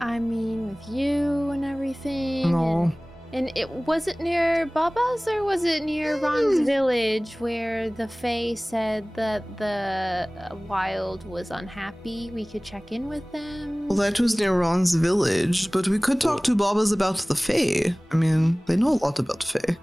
I mean, with you and everything. No. And, and it was it near Baba's or was it near Ron's Hmm. village where the Fae said that the uh, wild was unhappy? We could check in with them. Well, that was near Ron's village, but we could talk to Babas about the Fae. I mean, they know a lot about Fae.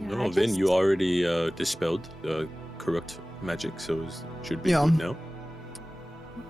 Yeah, no, I Vin, just- you already uh, dispelled uh, corrupt magic, so it should be Yeah. good now.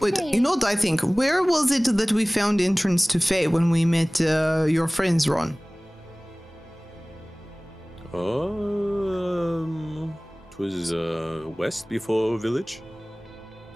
Wait, Okay. you know what I think? Where was it that we found entrance to Fae when we met uh, your friends, Ron? Um, it was uh, west before village.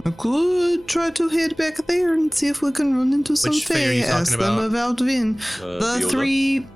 I could try to head back there and see if we can run into some Which Fae are you Fae. talking Ask them about? about Vin. Uh, the Viola. three.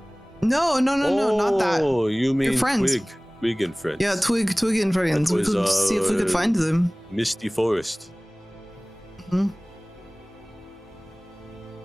No, no, no, no, not that. Oh, you mean friends. Twig, Twig and friends. Yeah, Twig, Twig and friends. That We was, could see if we could uh, find them. Misty Forest.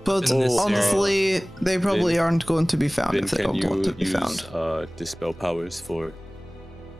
But In this honestly, they probably Vin- aren't going to be found Then if they can don't want you to be use found. uh, dispel powers for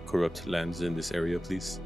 corrupt lands in this area, please?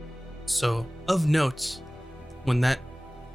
So, of note, when that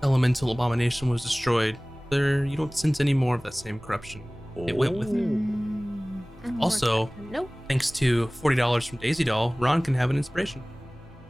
elemental abomination was destroyed, there you don't sense any more of that same corruption. It went with it. Mm, Also- working- nope. Thanks to forty dollars from Daisy Doll, Ron can have an inspiration.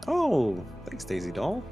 Oh, thanks, Daisy Doll.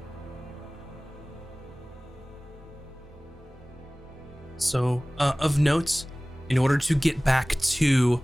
So, uh, of note, in order to get back to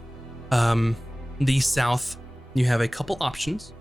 um, the south, you have a couple options.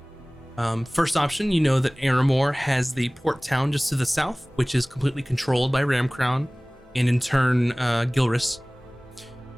Um, first option, you know that Aramore has the port town just to the south, which is completely controlled by Ramcrown, and in turn, uh, Gilris.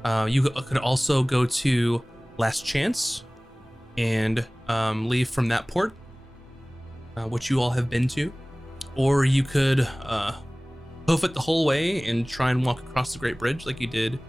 Uh, you could also go to Last Chance and um, leave from that port, uh, which you all have been to, or you could uh, hoof it the whole way and try and walk across the Great Bridge like you did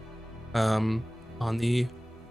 um, on the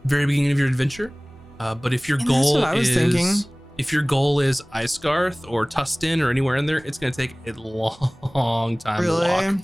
very beginning of your adventure. Uh, but if your And that's goal what I was is thinking. if your goal is Icegarth or Tustin or anywhere in there, it's gonna take a long time to Really? walk.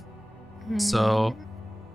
So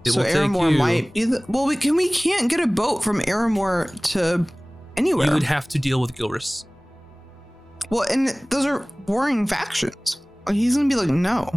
it so will take Aramore you. might be the, well. We can we can't get a boat from Aramore to anywhere. You would have to deal with Gilris. well, and those are warring factions. He's gonna be like, no.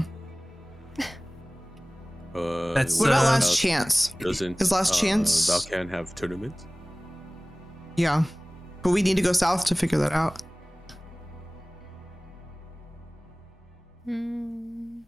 Uh, That's, What about uh, last chance? Doesn't His last uh, chance? Valken have tournament? Yeah, but we need to go south to figure that out. Hmm.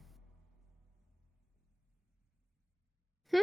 Hmm.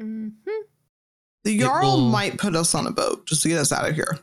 Mhm. The Jarl will- might put us on a boat just to get us out of here.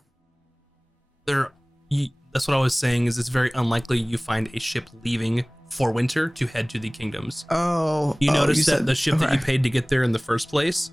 There, you, that's what I was saying. Is it's very unlikely you find a ship leaving for winter to head to the kingdoms. Oh, You oh, notice that said- the ship that you paid to get there in the first place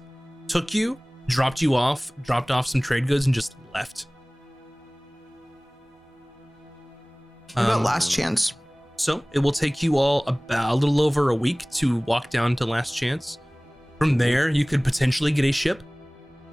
took you, dropped you off, dropped off some trade goods, and just left. What about Um, last chance? So it will take you all about a little over a week to walk down to Last Chance. From there, you could potentially get a ship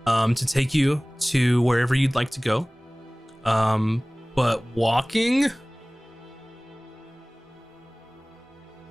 um, to take you to wherever you'd like to go. Um, but walking,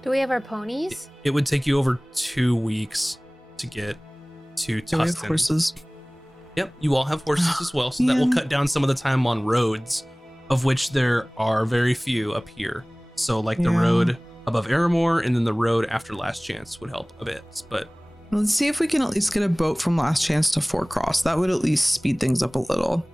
Do we have our ponies? it would take you over two weeks to get to Do we have horses? Yep, you all have horses as well, so that will cut down some of the time on roads, of which there are very few up here. So, like the road above Aramore, and then the road after Last Chance would help a bit. But Let's see if we can at least get a boat from Last Chance to Four Cross. That would at least speed things up a little.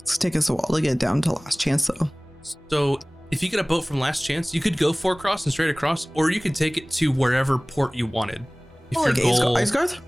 It's take us a while to get down to Last Chance, though. so if you get a boat from Last Chance, you could go four cross and straight across, or you could take it to wherever port you wanted. If Oh, like goal, Icegarth?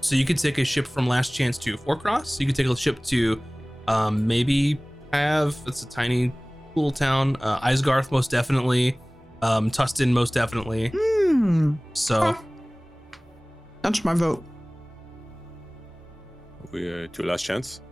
so you could take a ship from Last Chance to Four Cross. You could take a ship to um, maybe have it's a tiny little town. Uh, Icegarth most definitely. Um, Tustin most definitely. Hmm. So Huh. That's my vote. We uh, to last chance.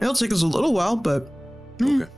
It'll take us a little while, but. hmm. Okay.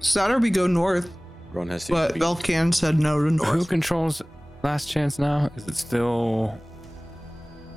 Saturday we go north, Ron has to. but be- Valken said no to north. Who controls Last Chance now? Is it still?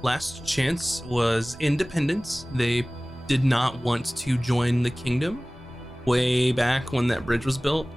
Last Chance was independence. They did not want to join the kingdom way back when that bridge was built.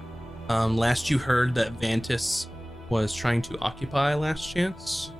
Um, last you heard that Vantis was trying to occupy Last Chance,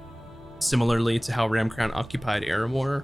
similarly to how Ramcrown occupied Aramore.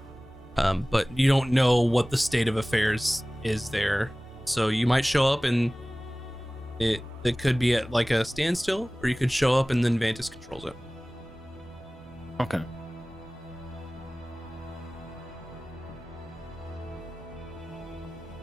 Um, but you don't know what the state of affairs is there. So you might show up and it it could be at like a standstill, or you could show up and then Vantis controls it. Okay.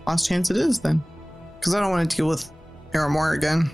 Last chance it is then. Because I don't want to deal with Aramore again.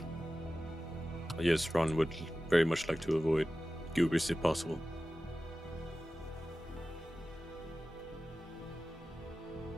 yes, Ron would very much like to avoid Gubris if possible.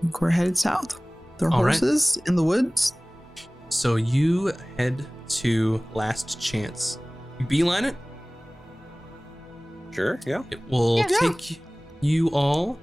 Think We're headed south. There are All right. horses in the woods. So you head to Last Chance. You beeline it. Sure. Yeah. It will Yeah. take you all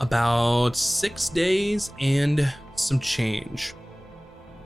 about six days and some change.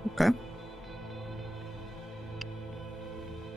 Okay.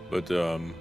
But um,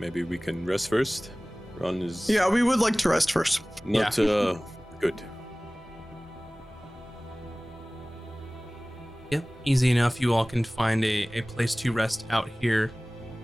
maybe we can rest first. Ron is Yeah, we would like to rest first. not uh, good. Yep, easy enough. You all can find a, a place to rest out here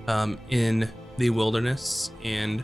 um, in the wilderness. And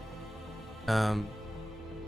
um,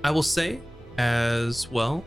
I will say as well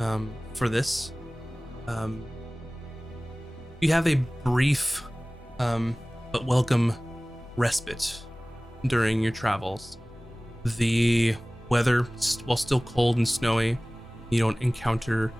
um, for this, um, you have a brief um, but welcome respite during your travels. The weather, while still cold and snowy, you don't encounter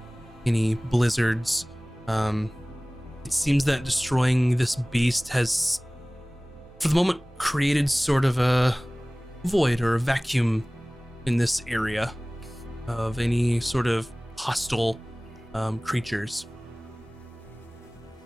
any blizzards. Um, it seems that destroying this beast has, for the moment, created sort of a void or a vacuum in this area of any sort of hostile um, creatures.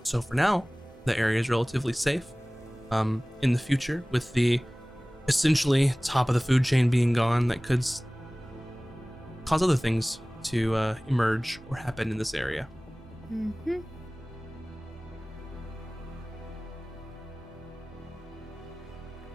So for now, the area is relatively safe. Um, in the future, with the essentially top of the food chain being gone, that could cause other things to uh, emerge or happen in this area. Mm-hmm.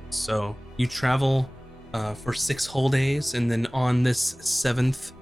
So you travel uh, for six whole days, and then on this seventh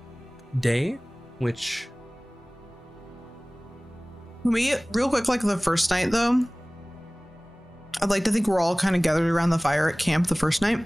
day, which We real quick, like the first night though. I'd like to think we're all kind of gathered around the fire at camp the first night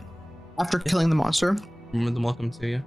after killing the monster. remember the welcome to you.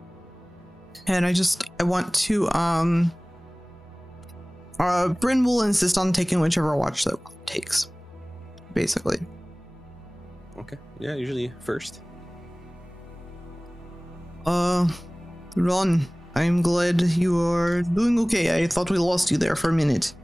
And I just I want to um uh Bryn will insist on taking whichever watch that takes. Basically. Okay. Yeah. Usually first. Uh Ron, I'm glad you are doing okay. I thought we lost you there for a minute.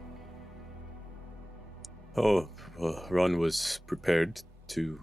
Oh, uh, Ron was prepared to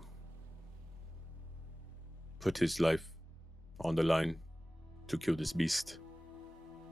put his life on the line to kill this beast.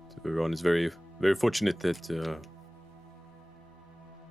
So Ron is very, very fortunate that uh,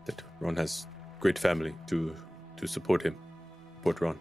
that Ron has great family to to support him, support Ron.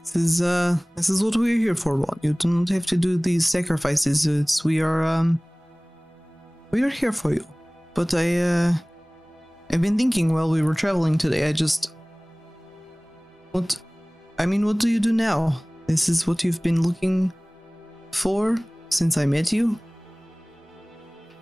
This is uh this is what we're here for, Ron. You do not have to do these sacrifices. It's we are um we are here for you. But I uh I've been thinking while we were traveling today, I just what I mean what do you do now? This is what you've been looking for since I met you?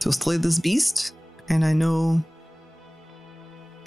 To slay this beast? And I know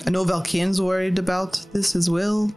I know Valken's worried about this as well.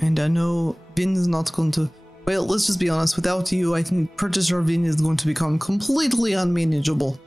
And I know Vin is not going to. Well, let's just be honest. Without you, I think Purchaser Vin is going to become completely unmanageable.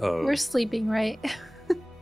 Oh, We're sleeping, right?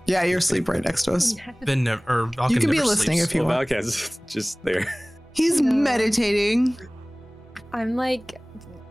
Yeah, you're asleep right next to us. Then never. Or Valken You can be listening sleeps. if you well, want. Valken's just there. He's No. meditating. I'm like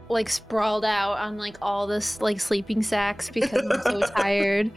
like sprawled out on like all this like sleeping sacks because I'm so tired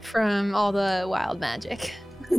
from all the wild magic.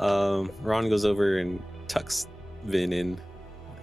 Um, Ron goes over and tucks Vin in,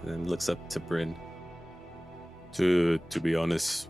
and then looks up to Bryn. To to be honest,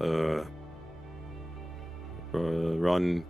uh, uh, Ron,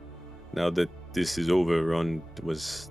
now that this is over, Ron was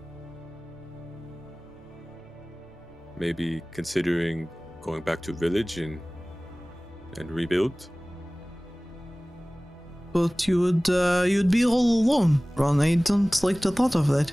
maybe considering going back to village and and rebuild. But you would uh, you'd be all alone, Ron. I don't like the thought of that.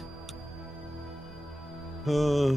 Uh,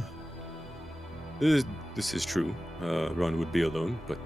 this, this is true. Uh, Ron would be alone, but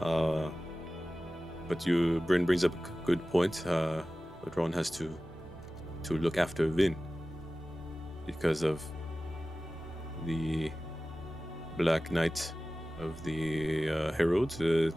uh, but you, Bryn brings up a good point. Uh, but Ron has to to look after Vin because of the Black Knight of the uh, Herald uh,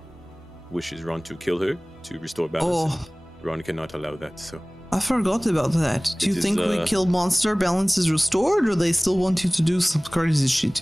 wishes Ron to kill her to restore balance. Oh, Ron cannot allow that. So I forgot about that. Do It you is, think we uh, kill monster, balance is restored, or they still want you to do some crazy shit?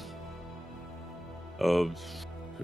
Uh,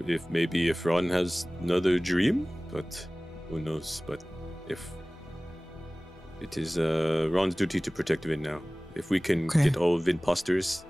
if maybe if Ron has another dream, but who knows? But if it is uh, Ron's duty to protect Vin now, if we can Okay. get all of Vin posters,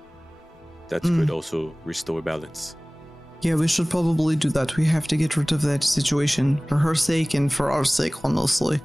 that Mm. could also restore balance. Yeah, we should probably do that. We have to get rid of that situation for her sake and for our sake, honestly.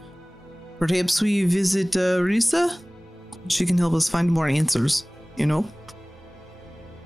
Perhaps we visit uh, Risa? She can help us find more answers, you know?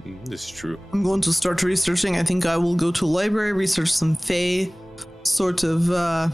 Mm, this is true. I'm going to start researching. I think I will go to library, research some Fae sort of uh,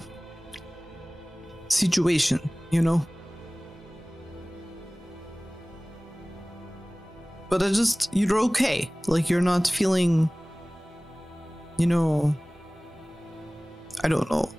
situation, you know? But I just, you're okay. Like, you're not feeling, you know, I don't know.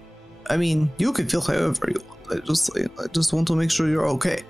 I mean, you can feel however you want. I just, I just want to make sure you're okay.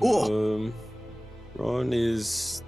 Oh, Um, Ron is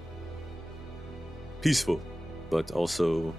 peaceful, but also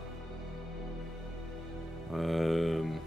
um,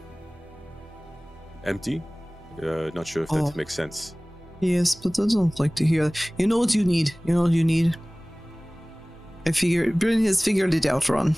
empty. Uh, not sure if that Oh. makes sense. Yes, but I don't like to hear that. You know what you need? You know what you need? I figure Bryn has figured it out, Ron.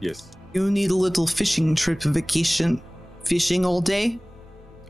Yes. You need a little fishing trip vacation. Fishing all day?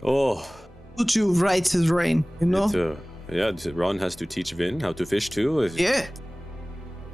Oh, Put you right to the rain, you know? It, uh, yeah, Ron has to teach Vin how to fish too. Yeah.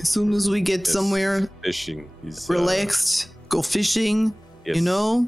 As soon as we get yes, somewhere fishing. He's uh, relaxed, go fishing, yes. you know?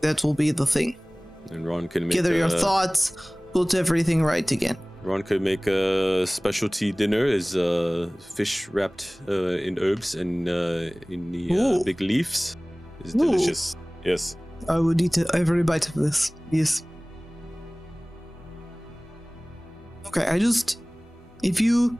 That will be the thing. And Ron can make Gather your thoughts, put everything right again. Ron could make a specialty dinner is uh, fish wrapped uh, in herbs and uh, in the uh, big leaves. It's Ooh. delicious. Yes. I would eat every bite of this. Yes. Okay, I just if you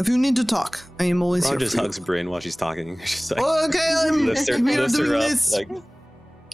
if you need to talk, I am always Ron here just hugs Bryn while she's talking. She's like, you. Okay, I'm lifts her, lifts her doing up, this. like,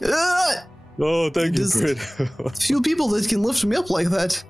Ah! oh, thank you, Just- Bryn. few people that can lift me up like that.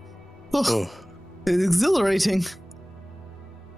Ugh, oh. It's exhilarating.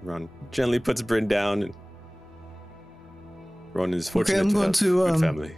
Ron gently puts Bryn down. And Ron is fortunate I'm to going have to, good um, family.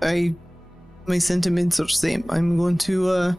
I my sentiments are the same. I'm going to uh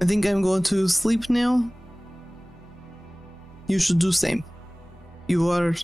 I think I'm going to sleep now. You should do same. You are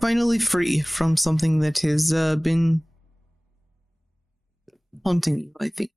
finally free from something that has uh, been haunting you, I think.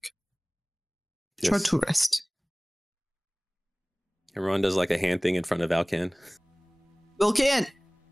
Try to rest. And Ron does like a hand thing in front of Valken. Valken!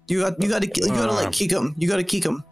You got you gotta you gotta Uh. like kick him. You gotta kick him.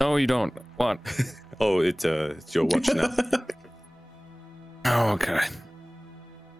No, you don't. What? Oh, it's uh, it's your watch now. Oh, okay.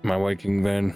Am I waking Ben?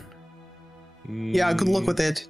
yeah, good luck with it.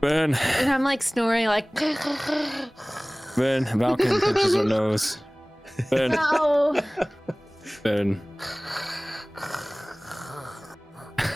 Ben, And I'm like snoring like Ben, Valken pinches her nose. Ben, no. Ben.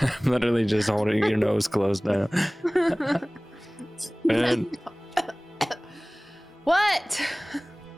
I'm literally just holding your nose closed now. Ben, what?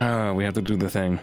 oh, we have to do the thing.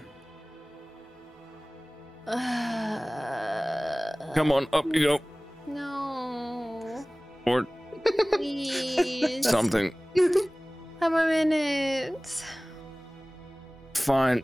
Uh, Come on, up you go. No. Or Please. something. Have a minute. fine.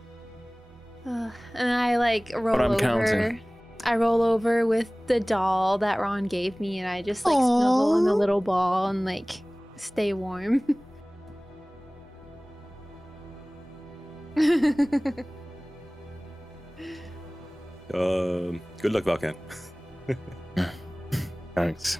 Uh, and I like roll I'm over. counting. I roll over with the doll that Ron gave me, and I just like snuggle in the little ball and like stay warm. Um, good luck, Valken. Thanks.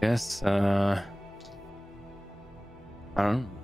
Yes, uh. I don't know.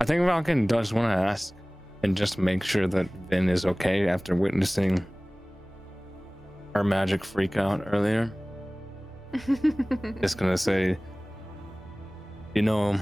I think Valken does want to ask and just make sure that Vin is okay after witnessing our magic freak out earlier. Just gonna say, you know,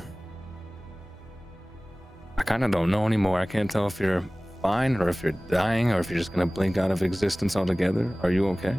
I kind of don't know anymore. I can't tell if you're fine or if you're dying or if you're just gonna blink out of existence altogether. Are you okay?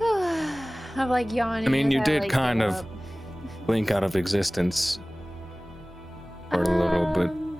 I'm like yawning. I mean, you did like, kind of up. Blink out of existence for a little bit. Um,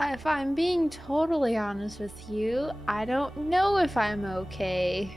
If I'm being totally honest with you, I don't know if I'm okay.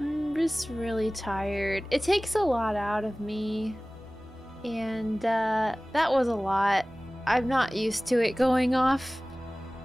I'm just really tired. It takes a lot out of me. And uh, that was a lot. I'm not used to it going off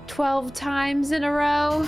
12 times in a row.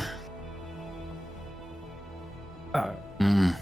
Uh, mm.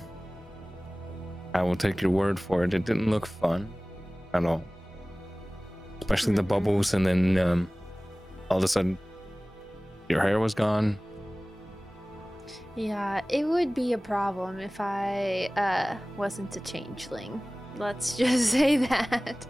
I will take your word for it. It didn't look fun at all. Especially the bubbles, and then um, all of a sudden, your hair was gone. Yeah, it would be a problem if I uh, wasn't a changeling. Let's just say that.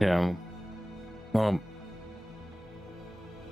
Yeah. Well,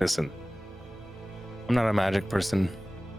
listen, I'm not a magic person.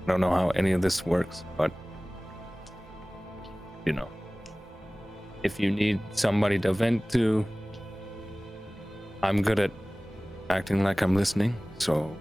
I don't know how any of this works, but you know, if you need somebody to vent to, I'm good at acting like I'm listening. So,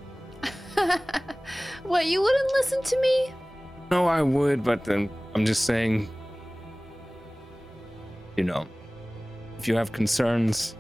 what, you wouldn't listen to me? no, I would, but then I'm just saying, you know, if you have concerns,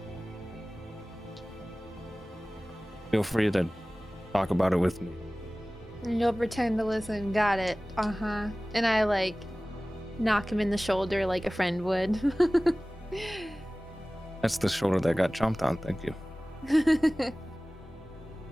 feel free to talk about it with me. You'll pretend to listen. Got it. Uh huh. And I like knock him in the shoulder like a friend would. That's the shoulder that got chomped on. Thank you.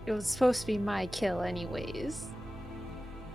it was supposed to be my kill, anyways.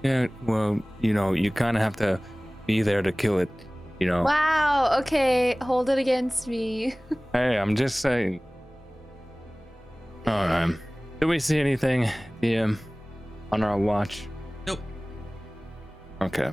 Yeah, well, you know, you kind of have to be there to kill it. You know. Wow. Okay. Hold it against me. Hey, I'm just saying. All right. Did we see anything, DM, on our watch? Nope. Okay.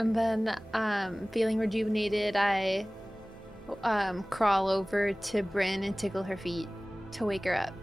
And then, um, feeling rejuvenated, I um, crawl over to Bryn and tickle her feet to wake her up.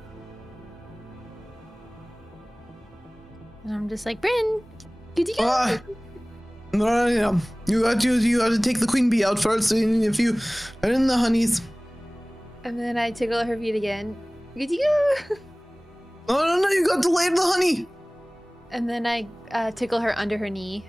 And I'm just like, Bryn, good to go. No, no, no. You got to you got to take the queen bee out first. And if you are in the honeys, And then I tickle her feet again. Good to go. no, no, no, you got to lay the honey. And then I uh, tickle her under her knee.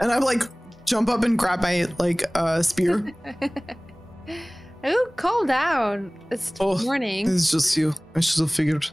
And I'm like, jump up and grab my like uh spear. oh, calm down. It's Oh, morning. it's just you. I should have figured.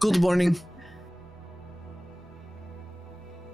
Good morning.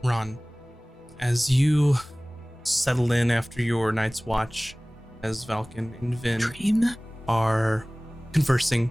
Ron, as you settle in after your night's watch, as Valken and Vin Dream. are conversing,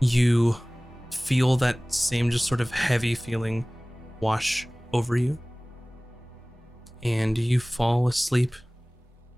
you feel that same just sort of heavy feeling wash over you. And you fall asleep.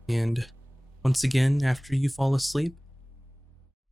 And once again, after you fall asleep,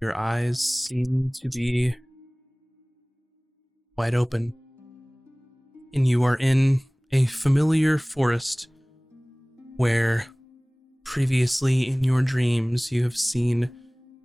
your eyes seem to be wide open. And you are in a familiar forest where previously in your dreams you have seen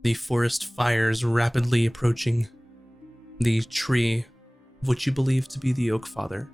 the forest fires rapidly approaching the tree of which you believe to be the Oak Father.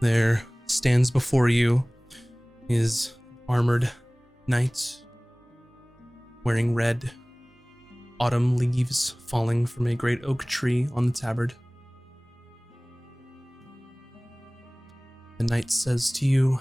There stands before you is armored knight wearing red, autumn leaves falling from a great oak tree on the tabard. The knight says to you,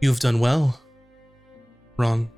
You have done well, Ron.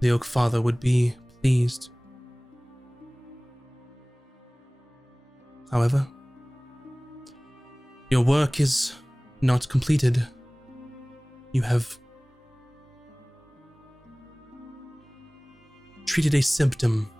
The Oak Father would be pleased. However, Your work is not completed. You have treated a symptom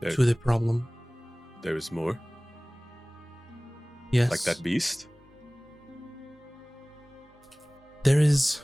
There, to the problem. there is more, Yes. like that beast. There is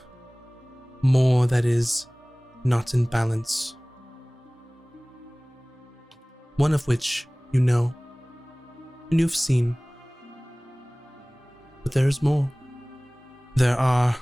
more that is not in balance. One of which you know and you've seen. But there's more. There are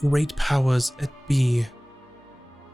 great powers at B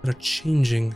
that are changing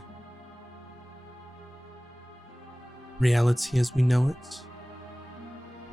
reality as we know it.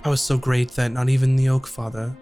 Powers so great that not even the Oak Father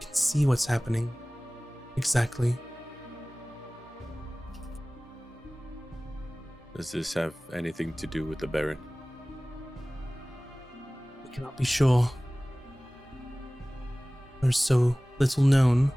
can see what's happening exactly. Does this have anything to do with the Baron? We cannot be sure. There's so little known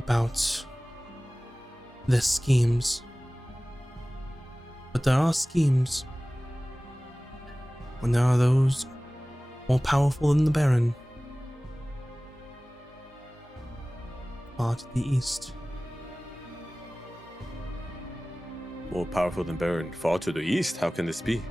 about their schemes. But there are schemes. And there are those more powerful than the Baron. Far to the east. More powerful than Baron, far to the east. How can this be?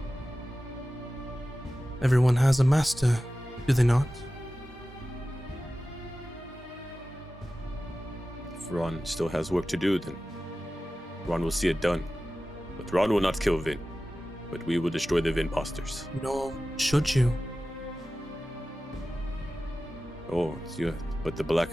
Everyone has a master, do they not? If Ron still has work to do, then Ron will see it done. But Ron will not kill Vin. But we will destroy the Vin posters. Nor should you. Oh, yeah. But the Black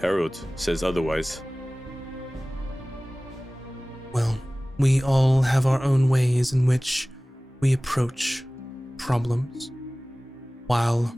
Herald says otherwise. We all have our own ways in which we approach problems, while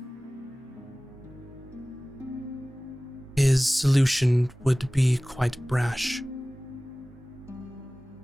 his solution would be quite brash.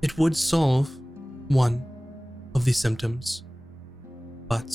It would solve one of the symptoms, but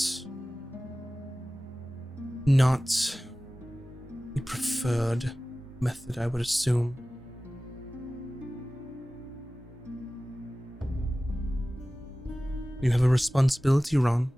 not the preferred method, I would assume. You have a responsibility, Ron.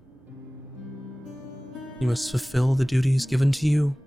You must fulfill the duties given to you.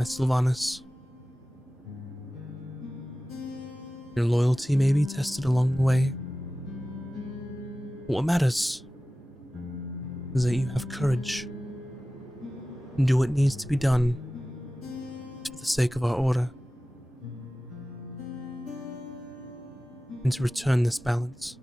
At Sylvanas. Your loyalty may be tested along the way. What matters is that you have courage and do what needs to be done for the sake of our order and to return this balance.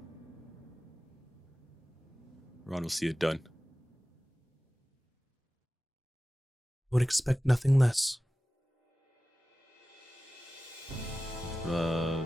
Ron will see it done. I would expect nothing less. Uh,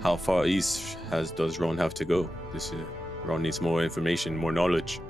how far east has does Ron have to go? This uh, Ron needs more information, more knowledge.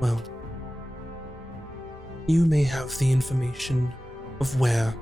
Well, you may have the information of where,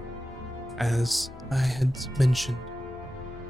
as I had mentioned,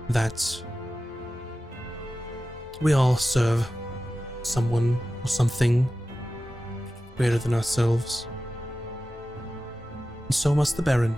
that we all serve someone or something greater than ourselves. And so must the Baron.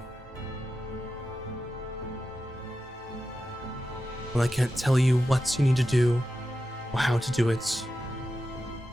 Well, I can't tell you what you need to do or how to do it.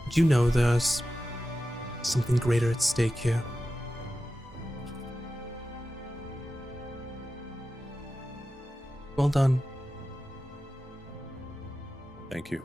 But you know there's something greater at stake here. Well done. Thank you.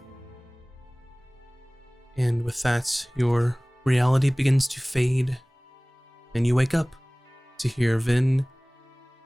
And with that, your reality begins to fade, and you wake up to hear Vin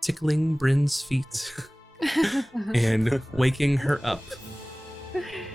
tickling Bryn's feet and waking her up.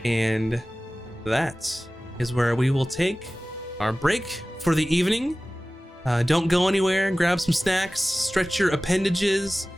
And that is where we will take our break for the evening. Uh, don't go anywhere. Grab some snacks, stretch your appendages,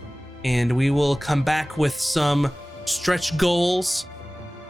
and we will come back with some stretch goals.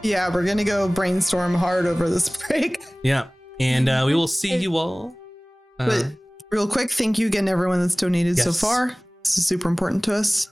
Yeah, we're gonna go brainstorm hard over this break. Yeah. And uh, we will see you all. Uh, But real quick, thank you again, everyone that's donated so far. This is super important to us.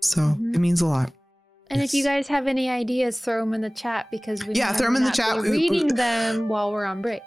So Mhm. it means a lot. And if you guys have any ideas, throw them in the chat because we Yeah, might throw 'em in the chat. We- we- reading them while we're on break.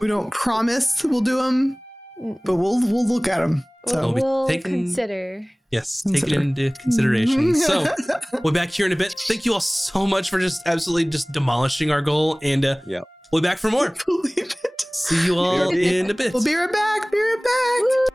We don't promise we'll do them, but we'll we'll look at them. We'll, So I'll be we'll taking- consider. Yes, take it into consideration. So we'll be back here in a bit. Thank you all so much for just absolutely just demolishing our goal, and uh, Yep. we'll be back for more. Believe it. See you all in a bit. We'll be right back. Be right back.